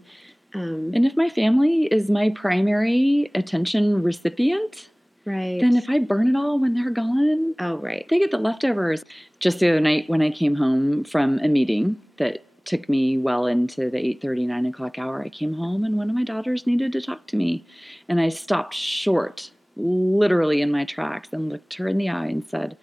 um, And if my family is my primary attention recipient, right. then if I burn it all when they're gone, oh, right. they get the leftovers. Just the other night when I came home from a meeting that took me well into the 8.30, 9 o'clock hour, I came home and one of my daughters needed to talk to me. And I stopped short, literally in my tracks, and looked her in the eye and said,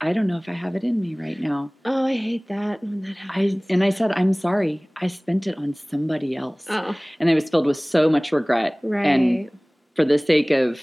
I don't know if I have it in me right now. Oh, I hate that when that I happens. and I said, I'm sorry. I spent it on somebody else. oh, And I was filled with so much regret. right. And for the sake of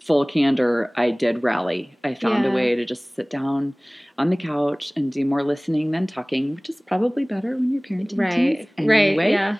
full candor, I did rally. I found Yeah. a way to just sit down on the couch and do more listening than talking, which is probably better when you're parenting right. teens Right. Yeah.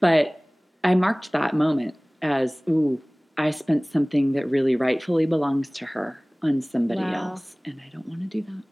But I marked that moment as, ooh, I spent something that really rightfully belongs to her on somebody Wow. else, and I don't want to do that.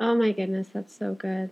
Oh my goodness, that's so good.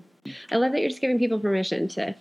I love that you're just giving people permission to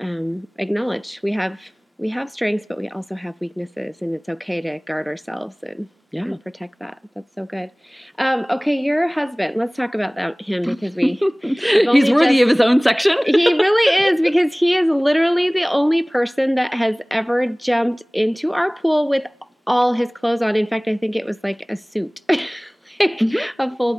um, acknowledge we have we have strengths, but we also have weaknesses, and it's okay to guard ourselves and, Yeah. and protect that. That's so good. Um, okay, your husband. Let's talk about that him because we He's worthy just- of his own section. he really is because he is literally the only person that has ever jumped into our pool with all his clothes on. In fact, I think it was like a suit, like a full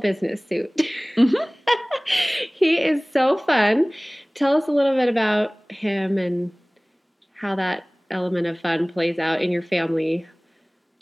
business suit. Mhm. he is so fun. Tell us a little bit about him and how that element of fun plays out in your family.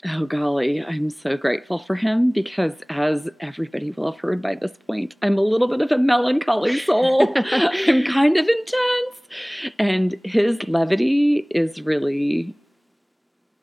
Oh, golly, I'm so grateful for him because, as everybody will have heard by this point, I'm a little bit of a melancholy soul. I'm kind of intense. And his levity is really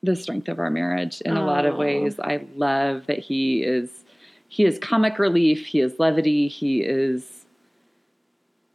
the strength of our marriage in a lot of ways. I love that he is he is comic relief, he is levity, he is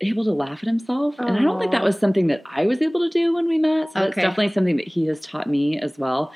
able to laugh at himself. And I don't think that was something that I was able to do when we met. So it's Okay. definitely something that he has taught me as well.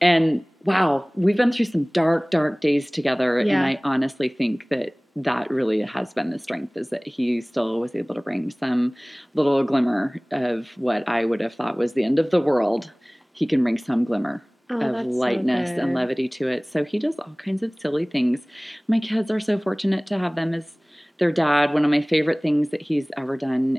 And wow, we've been through some dark, dark days together. Yeah. And I honestly think that that really has been the strength is that he still was able to bring some little glimmer of what I would have thought was the end of the world. He can bring some glimmer Oh, of that's so lightness and levity to it. So he does all kinds of silly things. My kids are so fortunate to have them as their dad. One of my favorite things that he's ever done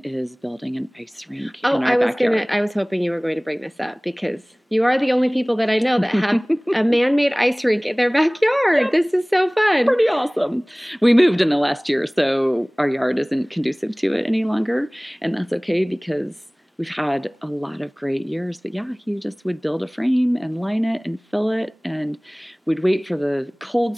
is building an ice rink Oh, in our I was backyard. gonna. I was hoping you were going to bring this up because you are the only people that I know that have a man-made ice rink in their backyard. This is so fun. Pretty awesome. We moved in the last year, so our yard isn't conducive to it any longer, and that's okay because we've had a lot of great years. But yeah, he just would build a frame and line it and fill it, and we'd wait for the cold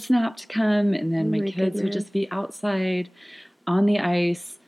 snap to come, and then Oh my, my kids would just be outside on the ice.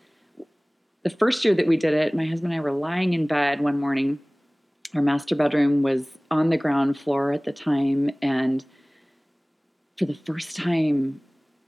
The first year that we did it, my husband and I were lying in bed one morning. Our master bedroom was on the ground floor at the time, and for the first time,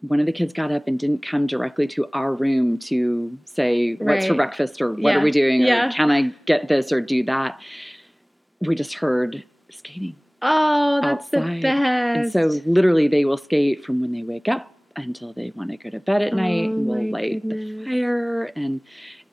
one of the kids got up and didn't come directly to our room to say, What's for breakfast? or What Yeah. are we doing? or Yeah. Can I get this or do that? We just heard skating. Oh, that's the outside. best. And so, literally, they will skate from when they wake up until they want to go to bed at night. Oh, And we'll light goodness. the fire. And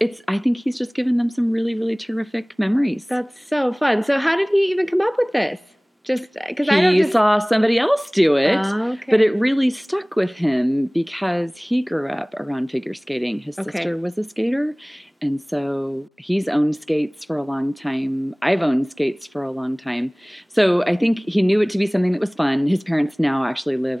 it's, I think he's just given them some really, really terrific memories. that's so fun. So, how did he even come up with this? Just uh, because I don't just. saw somebody else do it. Oh, okay. But it really stuck with him because he grew up around figure skating. His Okay. sister was a skater. And so he's owned skates for a long time. I've owned skates for a long time. So I think he knew it to be something that was fun. His parents now actually live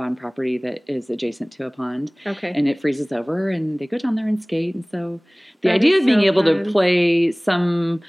on property that is adjacent to a pond okay. and it freezes over and they go down there and skate. And so the That idea of being so able fun. to play some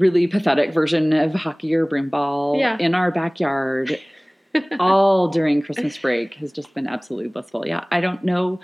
really pathetic version of hockey or broom ball Yeah. in our backyard all during Christmas break has just been absolutely blissful. Yeah, I don't know.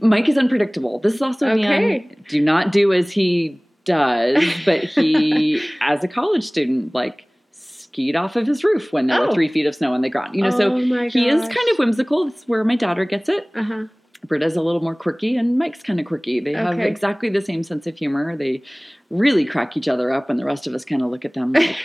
Mike is unpredictable. This is also a man. Do not do as he does, but he, as a college student, like skied off of his roof when there Oh. were three feet of snow on the ground. You know, so Oh my he is kind of whimsical. That's where my daughter gets it. Uh huh. Britta's a little more quirky and Mike's kind of quirky. They have exactly the same sense of humor. They really crack each other up, and the rest of us kind of look at them like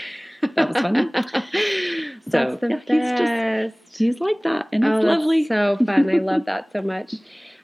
that was funny. that's the yeah, he's just- He's like that, and it's oh, lovely. That's so fun. I love that so much.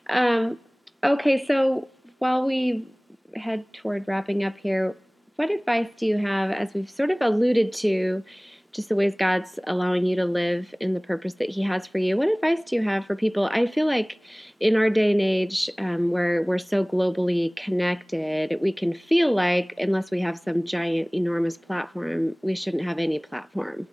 Um, okay, so while we head toward wrapping up here, what advice do you have, as we've sort of alluded to, just the ways God's allowing you to live in the purpose that He has for you? What advice do you have for people? I feel like in our day and age, um, where we're so globally connected, we can feel like unless we have some giant, enormous platform, we shouldn't have any platform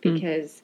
because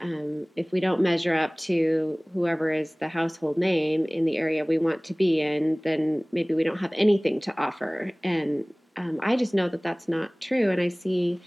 um, if we don't measure up to whoever is the household name in the area we want to be in, then maybe we don't have anything to offer. And um, I just know that that's not true. And I see,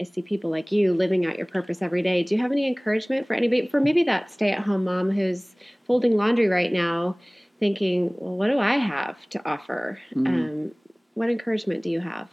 I see people like you living out your purpose every day. Do you have any encouragement for anybody, for maybe that stay-at-home mom who's folding laundry right now, thinking, well, what do I have to offer? Mhm. Um, what encouragement do you have?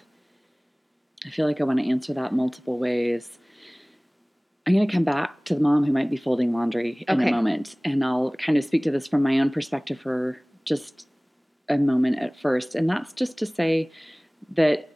I feel like I want to answer that multiple ways. I'm going to come back to the mom who might be folding laundry in Okay. a moment, and I'll kind of speak to this from my own perspective for just a moment at first. And that's just to say that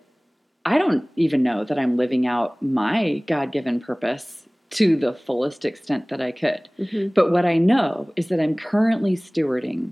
I don't even know that I'm living out my God given purpose to the fullest extent that I could. Mhm. But what I know is that I'm currently stewarding,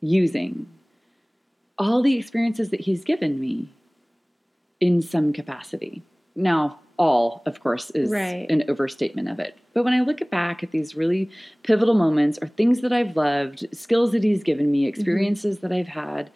using all the experiences that He's given me in some capacity. Now, all, of course, is Right. an overstatement of it. But when I look back at these really pivotal moments or things that I've loved, skills that He's given Mm-hmm. me, experiences that I've had,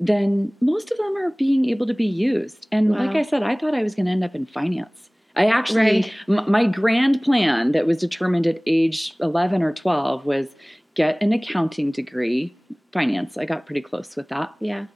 then most of them are being able to be used. And like I said, I thought I was going to end up in finance. I actually, Right. m- my grand plan that was determined at age 11 or 12 was get an accounting degree, finance. I got pretty close with that. Yeah.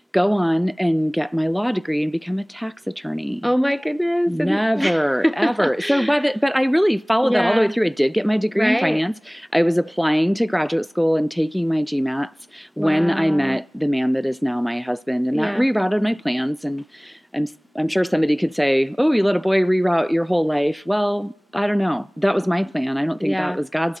Go on and get my law degree and become a tax attorney. Oh my goodness. Never, ever. So by the, but I really followed that all the way through. I did get my degree Right. in finance. I was applying to graduate school and taking my GMATs when I met the man that is now my husband, and that Yeah. rerouted my plans. And I'm I'm sure somebody could say, "Oh, you let a boy reroute your whole life." Well, I don't know. That was my plan. I don't think Yeah. that was God's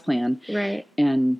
plan Right. and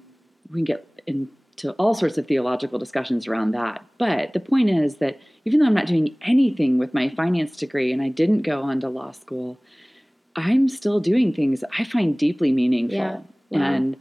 we can get in to all sorts of theological discussions around that. But the point is that even though I'm not doing anything with my finance degree and I didn't go on to law school, I'm still doing things I find deeply meaningful. Yeah. Wow. And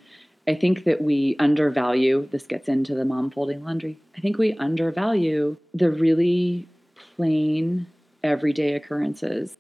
I think that we undervalue, this gets into the mom folding laundry. I think we undervalue the really plain, everyday occurrences.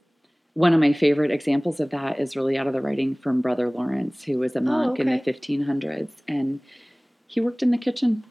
One of my favorite examples of that is really out of the writing from Brother Lawrence, who was a monk oh, in the 1500s. And he worked in the kitchen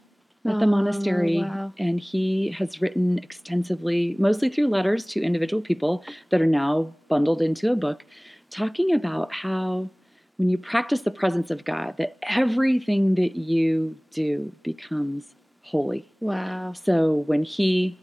at the Oh, monastery. wow. And he has written extensively, mostly through letters to individual people that are now bundled into a book, talking about how when you practice the presence of God, that everything that you do becomes holy. Wow. So when he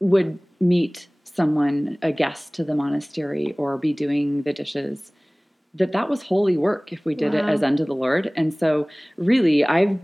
would meet someone, a guest to the monastery, or be doing the dishes, that that was holy work if we did it as unto the Lord. And so, really, I've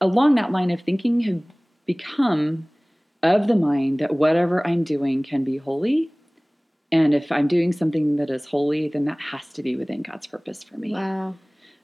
along that line of thinking have become of the mind that whatever I'm doing can be holy. And if I'm doing something that is holy, then that has to be within God's purpose for me. Wow.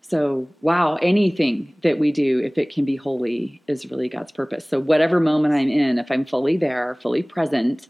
So, wow, anything that we do, if it can be holy, is really God's purpose. So, whatever moment I'm in, if I'm fully there, fully present,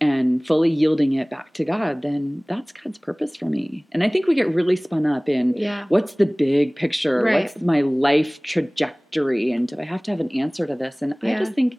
and fully yielding it back to God, then that's God's purpose for me. And I think we get really spun up in Yeah. what's the big picture? Right. What's my life trajectory? And do I have to have an answer to this? And I just think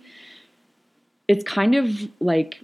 it's kind of like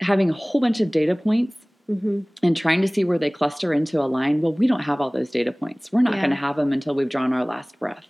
having a whole bunch of data points hmm and trying to see where they cluster into a line. Well, we don't have all those data points. We're not Yeah. going to have them until we've drawn our last breath.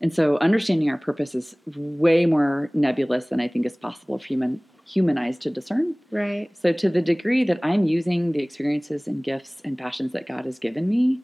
And so understanding our purpose is way more nebulous than I think is possible for human human eyes to discern. Right. So to the degree that I'm using the experiences and gifts and passions that God has given me,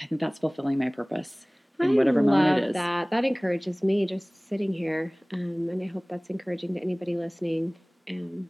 I think that's fulfilling my purpose in I whatever moment it is. that. That encourages me just sitting here, um, and I hope that's encouraging to anybody listening. Um,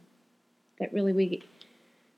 that really we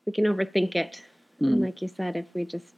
we can overthink it, and Mm. like you said, if we just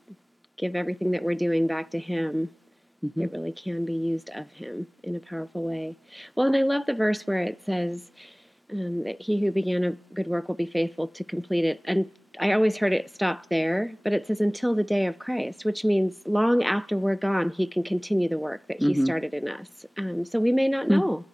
give everything that we're doing back to Him, Mhm. it really can be used of Him in a powerful way. Well, and I love the verse where it says um, that He who began a good work will be faithful to complete it, and I always heard it stopped there, but it says until the day of Christ, which means long after we're gone, He can continue the work that He Mhm. started in us. Um, so we may not Hmm. know.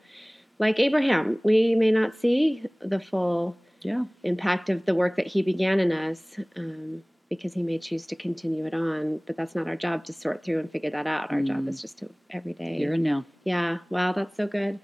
Like Abraham, we may not see the full Yeah. impact of the work that He began in us um, because He may choose to continue it on, but that's not our job to sort through and figure that out. Our job Mm. is just to every day. Here and now. Yeah, wow, that's so good.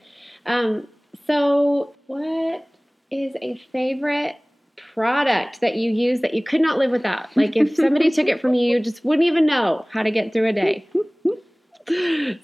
Um, so, what is a favorite product that you use that you could not live without? Like, if somebody took it from you, you just wouldn't even know how to get through a day.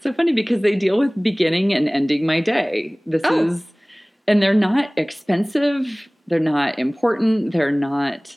So funny because they deal with beginning and ending my day. This Oh. is, and they're not expensive. They're not important. They're not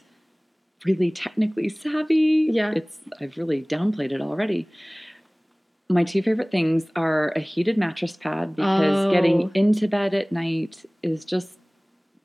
really technically savvy. Yeah. it's I've really downplayed it already. My two favorite things are a heated mattress pad because Oh. getting into bed at night is just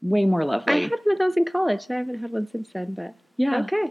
way more lovely. I had one of those in college. I haven't had one since then, but yeah, okay.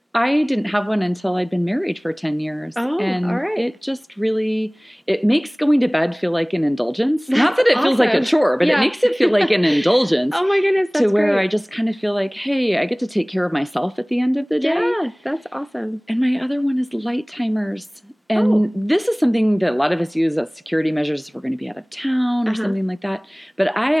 I didn't have one until I'd been married for 10 years. Oh, and all right. it just really it makes going to bed feel like an indulgence. Not that it feels like a chore, but Yeah. it makes it feel like an indulgence Oh my goodness, that's to where great. I just kind of feel like, hey, I get to take care of myself at the end of the day. yeah, that's awesome. And my other one is light timers. And Oh. this is something that a lot of us use as security measures if we're going to be out of town or Uh-huh. something like that. But I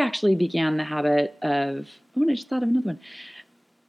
actually began the habit of, oh, and I just thought of another one.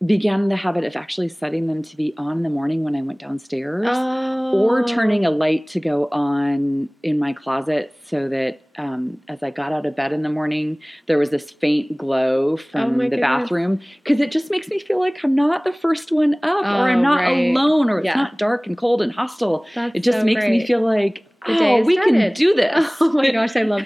Began the habit of actually setting them to be on in the morning when I went downstairs Oh. or turning a light to go on in my closet so that um, as I got out of bed in the morning, there was this faint glow from Oh the goodness. bathroom because it just makes me feel like I'm not the first one up or I'm Oh, not right. alone or it's Yeah. not dark and cold and hostile. That's it just so makes me feel like, oh, we can do this. Oh my gosh, I love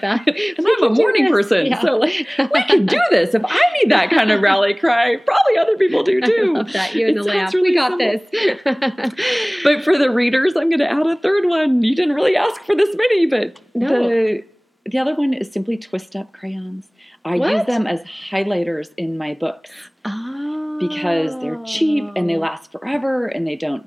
that. and I'm a morning person, Yeah. so like we can do this. If I need that kind of rally cry, probably other people do too. I love that. You and the lamp. really we got simple. this. But for the readers, I'm going to add a third one. You didn't really ask for this many, but No. the the other one is simply twist up crayons. I use them as highlighters in my books oh. because they're cheap and they oh. last forever and they don't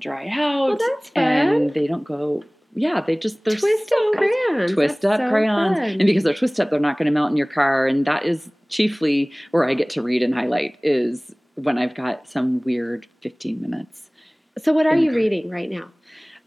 dry out. Well, that's fun. And they don't go. Yeah, they just they're Twist so up crayons. twist That's up so crayons fun. and because they're twist up they're not going to melt in your car and that is chiefly where i get to read and highlight is when i've got some weird 15 minutes so, what are you reading right now?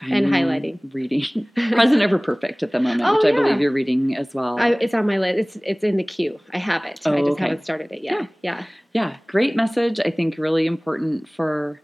and I'm highlighting. reading Present Over Perfect at the moment, Oh, which I yeah. believe you're reading as well. I, it's on my list. It's it's in the queue. I have it. I Oh, just okay. haven't started it yet. Yeah. yeah, great message. I think really important for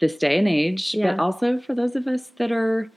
this day and age, Yeah. but also for those of us that are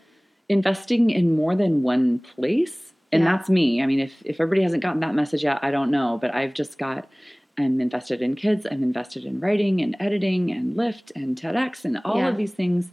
investing in more than one place. And Yeah. that's me. I mean, if if everybody hasn't gotten that message yet, I don't know, but I've just got I'm invested in kids, I'm invested in writing and editing and LIFT and TEDx and all Yeah. of these things.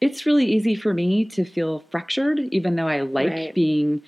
It's really easy for me to feel fractured, even though I like Right. being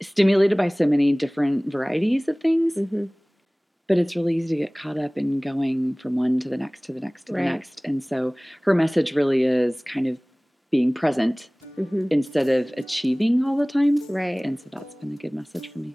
stimulated by so many different varieties of things hmm but it's really easy to get caught up in going from one to the next to the next to Right. the next. And so her message really is kind of being present hmm instead of achieving all the time. Right. And so that's been a good message for me.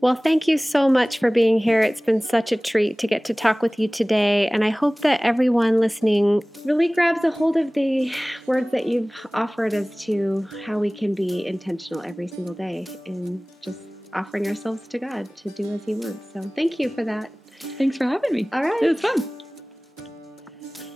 Well, thank you so much for being here. It's been such a treat to get to talk with you today. And I hope that everyone listening really grabs a hold of the words that you've offered as to how we can be intentional every single day and just offering ourselves to God to do as He wants. So thank you for that. Thanks for having me. All right. It was fun.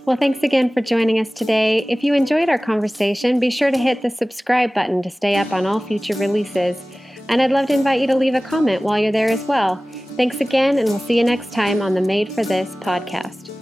Well, thanks again for joining us today. If you enjoyed our conversation, be sure to hit the subscribe button to stay up on all future releases. And I'd love to invite you to leave a comment while you're there as well. Thanks again, and we'll see you next time on the Made for This podcast.